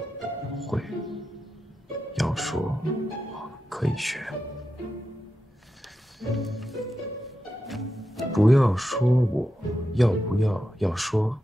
会，要说我可以学。不要说我要不要，要说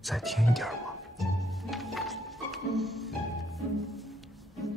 再添一点吗？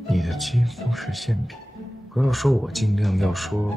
你的肌肤是馅饼，不要说我尽量，要说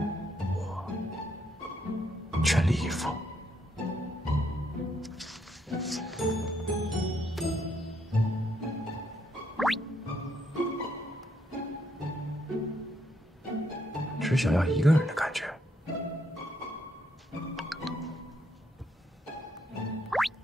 想要一个人的感觉。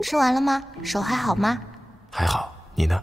吃完了吗？手还好吗？还好，你呢？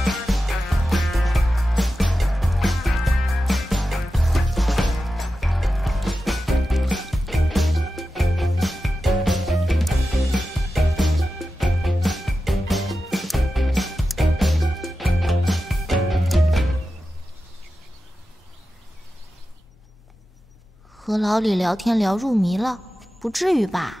和老李聊天聊入迷了，不至于吧？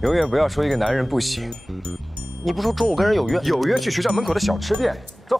永远不要说一个男人不行。你不说中午跟人有约？有约去学校门口的小吃店。走。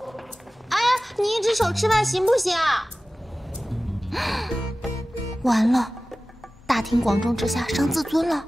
哎呀，你一只手吃饭行不行啊？完了，大庭广众之下伤自尊了。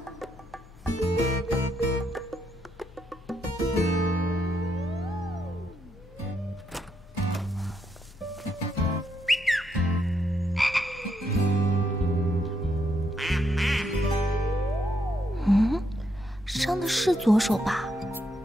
手吧？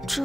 这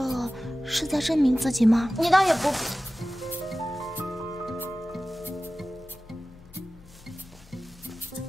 是在证明自己吗？你倒也不……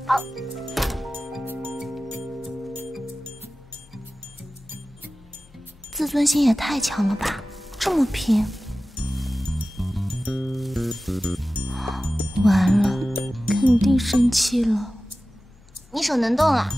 好！自尊心也太强了吧，这么拼！完了，肯定生气了。你手能动了？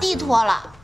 地拖了，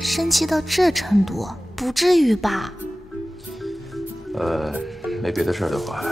生气到这程度，不至于吧？呃，没别的事儿的话，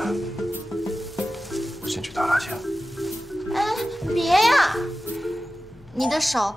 我先去打哈欠。哎，别呀！你的手，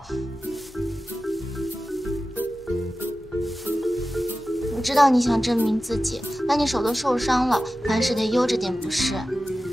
我知道你想证明自己，但你手都受伤了，凡事得悠着点，不是？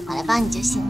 我来帮你就行了。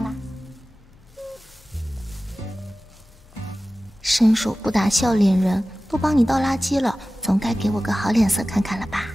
伸手不打笑脸人，都帮你倒垃圾了，总该给我个好脸色看看了吧？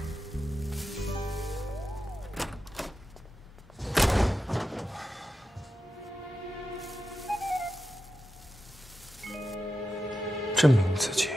证明自己，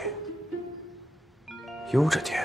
悠着点。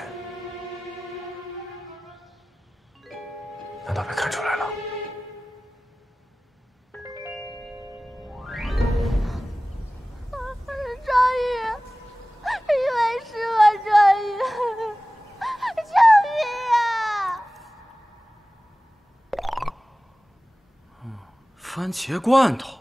番茄罐头。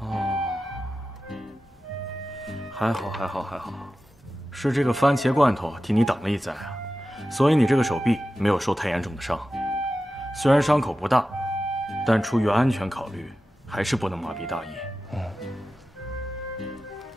哦，还好，还好，还好，是这个番茄罐头替你挡了一灾啊，所以你这个手臂没有受太严重的伤。虽然伤口不大，但出于安全考虑，还是不能麻痹大意。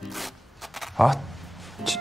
嗯啊，这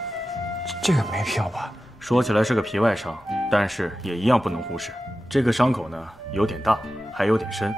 这个没必要吧？说起来是个皮外伤，但是也一样不能忽视。这个伤口呢，有点大，还有点深，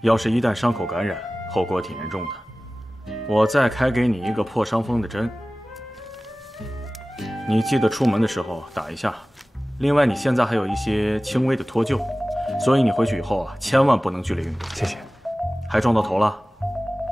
要是一旦伤口感染，后果挺严重的。我再开给你一个破伤风的针，你记得出门的时候打一下。另外，你现在还有一些轻微的脱臼，所以你回去以后啊，千万不能剧烈运动。谢谢。还撞到头了？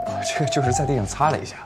我这个就是在地上擦了一下，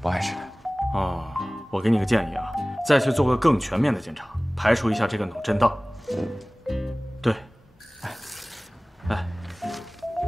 不碍事的。啊，我给你个建议啊，再去做个更全面的检查，排除一下这个脑震荡。对，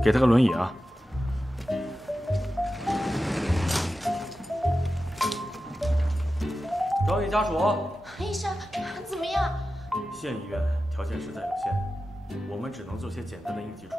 给他个轮椅啊。庄宇家属。韩医生怎么样？县医院条件实在有限我们只能做些简单的应急处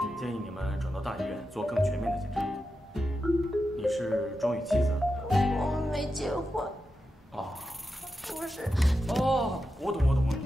理建议你们转到大医院做更全面的检查。你是庄宇妻子？我们没结婚。哦。不是。哦我懂我懂我懂。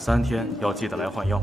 三天要记得来换药。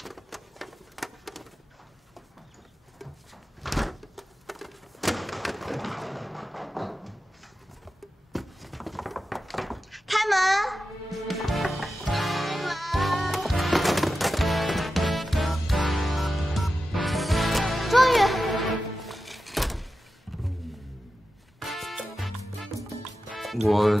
我，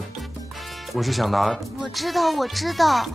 我是想拿，我知道，我知道，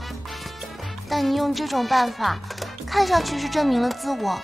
但你用这种办法，看上去是证明了自我，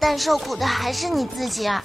但受苦的还是你自己啊！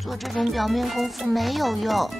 做这种表面功夫没有用，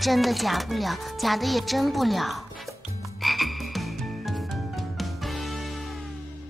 真的假不了，假的也真不了。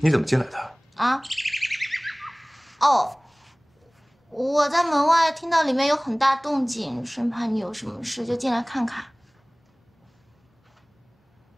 你怎么进来的？啊？哦，我在门外听到里面有很大动静，生怕你有什么事，就进来看看。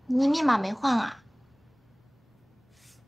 你密码没换啊？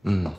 嗯，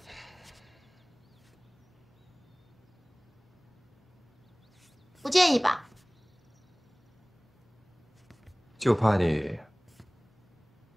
不介意吧？就怕你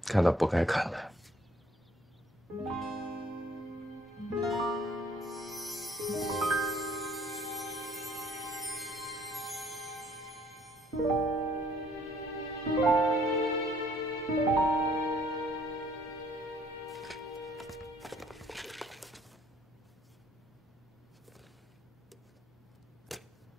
看到不该看的。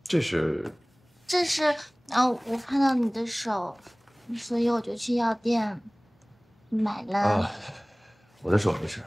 这是这是啊，我看到你的手，所以我就去药店买了。啊，我的手没事。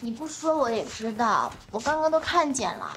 你不说我也知道，我刚刚都看见了。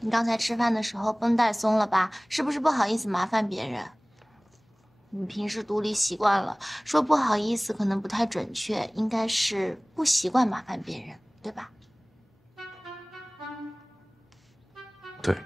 你刚才吃饭的时候绷带松了吧？是不是不好意思麻烦别人？你平时独立习惯了，说不好意思可能不太准确，应该是不习惯麻烦别人，对吧？对，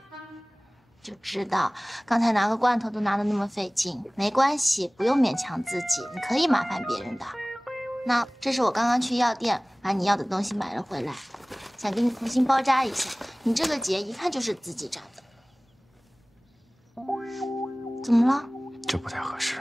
就知道刚才拿个罐头都拿的那么费劲，没关系，不用勉强自己，你可以麻烦别人的。那这是我刚刚去药店把你要的东西买了回来，想给你重新包扎一下。你这个结一看就是自己扎的，怎么了？这不太合适。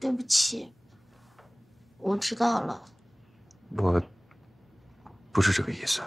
对不起，我知道了。我不是这个意思。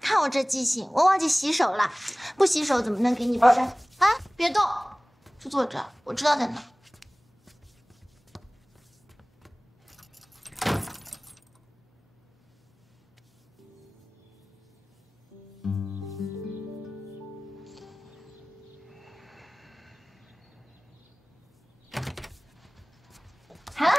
看我这记性，我忘记洗手了，不洗手怎么能给你包扎？啊，别动，就坐这，我知道在哪。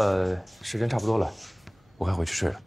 呃，时间差不多了，我该回去睡了。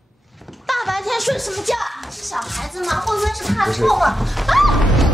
大白天睡什么觉啊？是小孩子吗？会不会是怕痛啊？啊！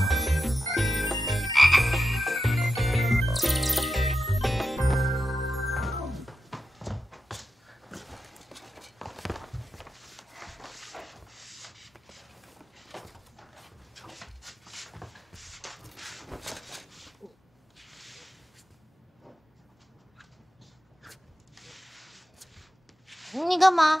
干嘛？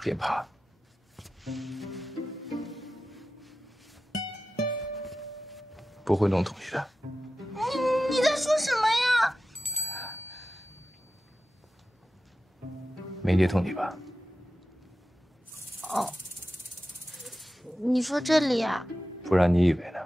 别怕，不会弄痛你的。你你在说什么呀？没捏痛你吧？哦，你说这里啊？不然你以为呢？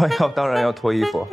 换药当然要脱衣服，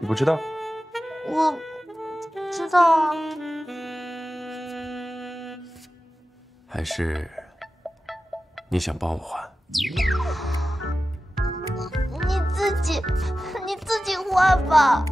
你不知道？我知道啊。还是你想帮我换？你自己，你自己换吧。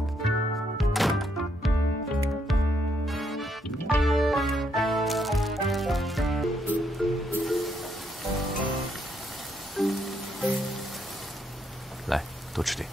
多吃点。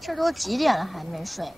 这都几点了还没睡？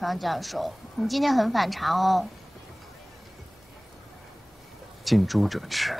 张教授，你今天很反常哦。近朱者赤。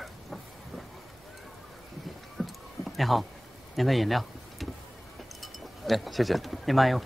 你好，您的饮料。哎，谢谢。您慢用。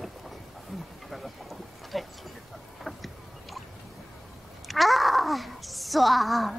啊，爽！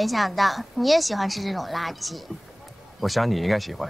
没想到你也喜欢吃这种垃圾，我想你应该喜欢。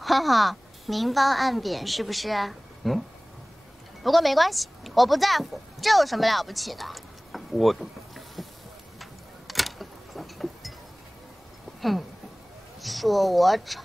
哈哈，明褒暗贬是不是？嗯。不过没关系，我不在乎，这有什么了不起的？我，哼，说我丑，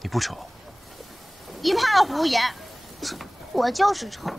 你不丑。一派胡言，我就是丑，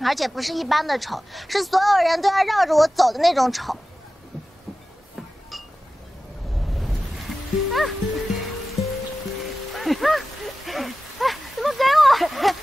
而且不是一般的丑，是所有人都要绕着我走的那种丑。啊！啊！哎，怎么给我？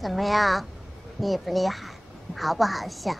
怎么样，厉不厉害？好不好笑？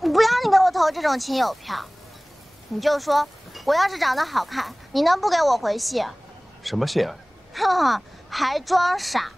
我不要你给我投这种亲友票，你就说我要是长得好看，你能不给我回信？什么信啊？哼哼，还装傻。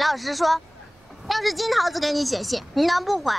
老实说，要是金桃子给你写信，你能不回？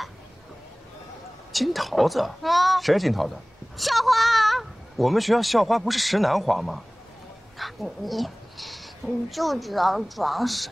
金桃子？啊，谁是金桃子？校花。我们学校校花不是石南华吗？你，你就知道装傻。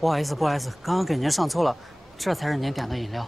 不好意思，不好意思，刚刚给您上错了，这才是您点的饮料。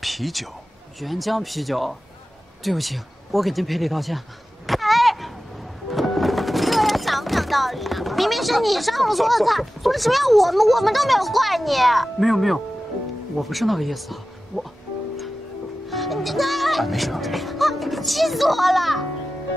啤酒。原浆啤酒，对不起，我给您赔礼道歉。哎，这人讲不讲道理啊？明明是你上了错菜，为什么要我们？我们都没有怪你。没有没有，我不是那个意思啊，我。你哎，没事。啊，气死我了！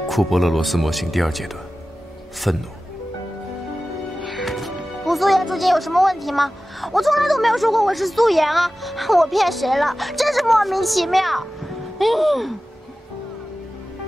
库伯勒罗斯模型第二阶段，愤怒。我素颜住进有什么问题吗？我从来都没有说过我是素颜啊！我骗谁了？真是莫名其妙。嗯。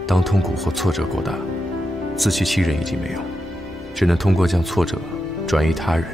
当痛苦或挫折过大，自欺欺人已经没用，只能通过将挫折转移他人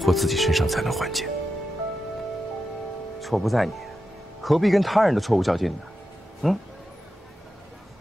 或自己身上才能缓解。错不在你，何必跟他人的错误较劲呢？嗯。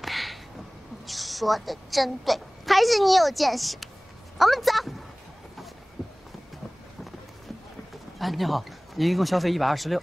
你说的真对，还是你有见识。我们走。哎，你好，您一共消费一百二十六。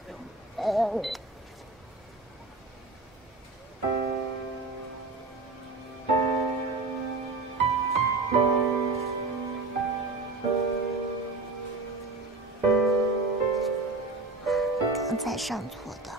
刚才上错的，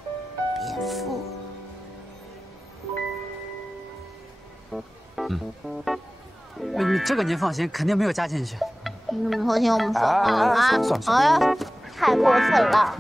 别付。嗯。你这个您放心，肯定没有加进去。你们偷听我们说话啊！哎呀，太过分了！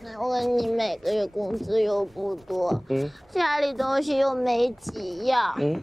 那我你每个月工资又不多，嗯，家里东西又没几样，嗯，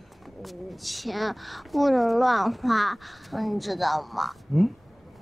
钱不能乱花，你知道吗？嗯，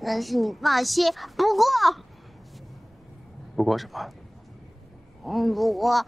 但是你放心，不过，不过什么？嗯，不过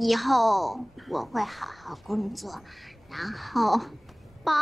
以后我会好好工作，然后包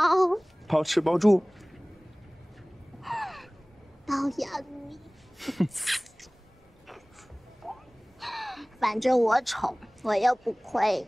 包吃包住。包养你，反正我丑，我又不亏。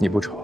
你不丑，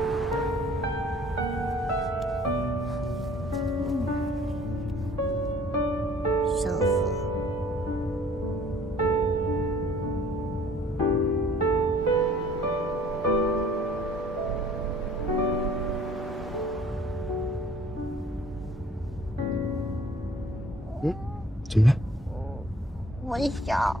我想，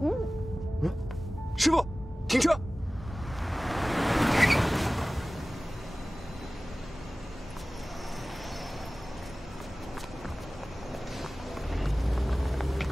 嗯，师傅，停车！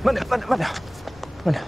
慢点，慢点，慢点，慢点。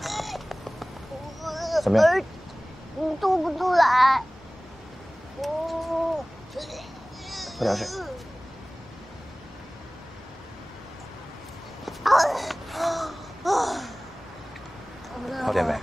怎么样？你吐不出来。哦，喝点水。啊啊！好点没？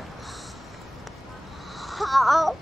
好，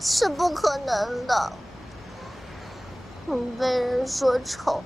是不可能的。你被人说丑，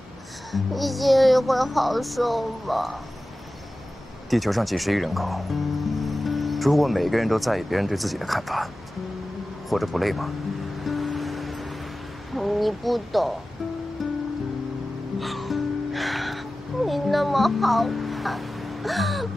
你心里会好受吗？地球上几十亿人口，如果每个人都在意别人对自己的看法，活着不累吗？你不懂，你那么好看，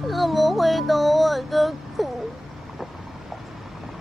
怎么会懂我的苦？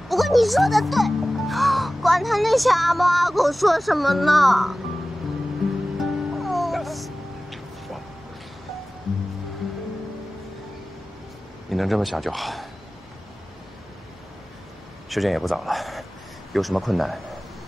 不过你说的对，管他那些阿猫阿狗说什么呢？你能这么想就好。时间也不早了，有什么困难，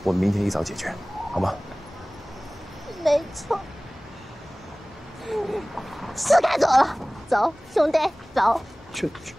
我们明天一早解决，好吗？没错，是该走了，走，兄弟，走。去去。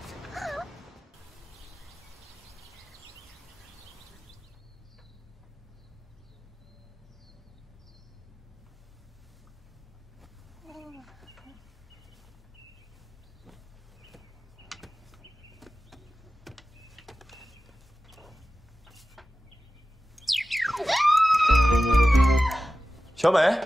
小美，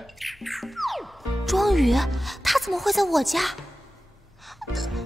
庄宇，他怎么会在我家？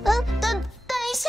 等等等一下，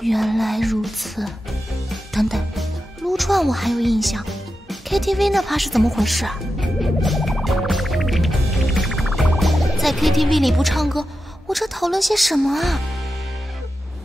原来如此。等等，撸串我还有印象，KTV 那趴是怎么回事？在 KTV 里不唱歌，我这讨论些什么啊？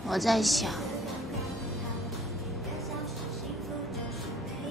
我在想，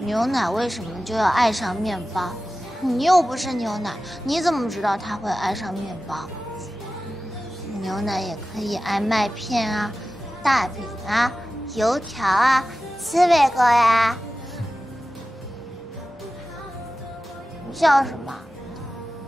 牛奶为什么就要爱上面包？你又不是牛奶，你怎么知道他会爱上面包？牛奶也可以爱麦片啊、大饼啊、油条啊、刺猬哥呀。你笑什么？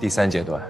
第三阶段。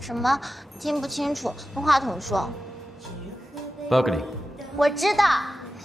什么？听不清楚，用话筒说。我知道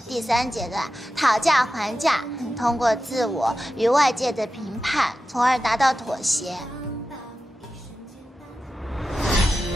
第三阶段，讨价还价，通过自我与外界的评判，从而达到妥协。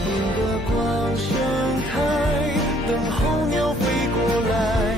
你的光盛开，等候鸟飞过来。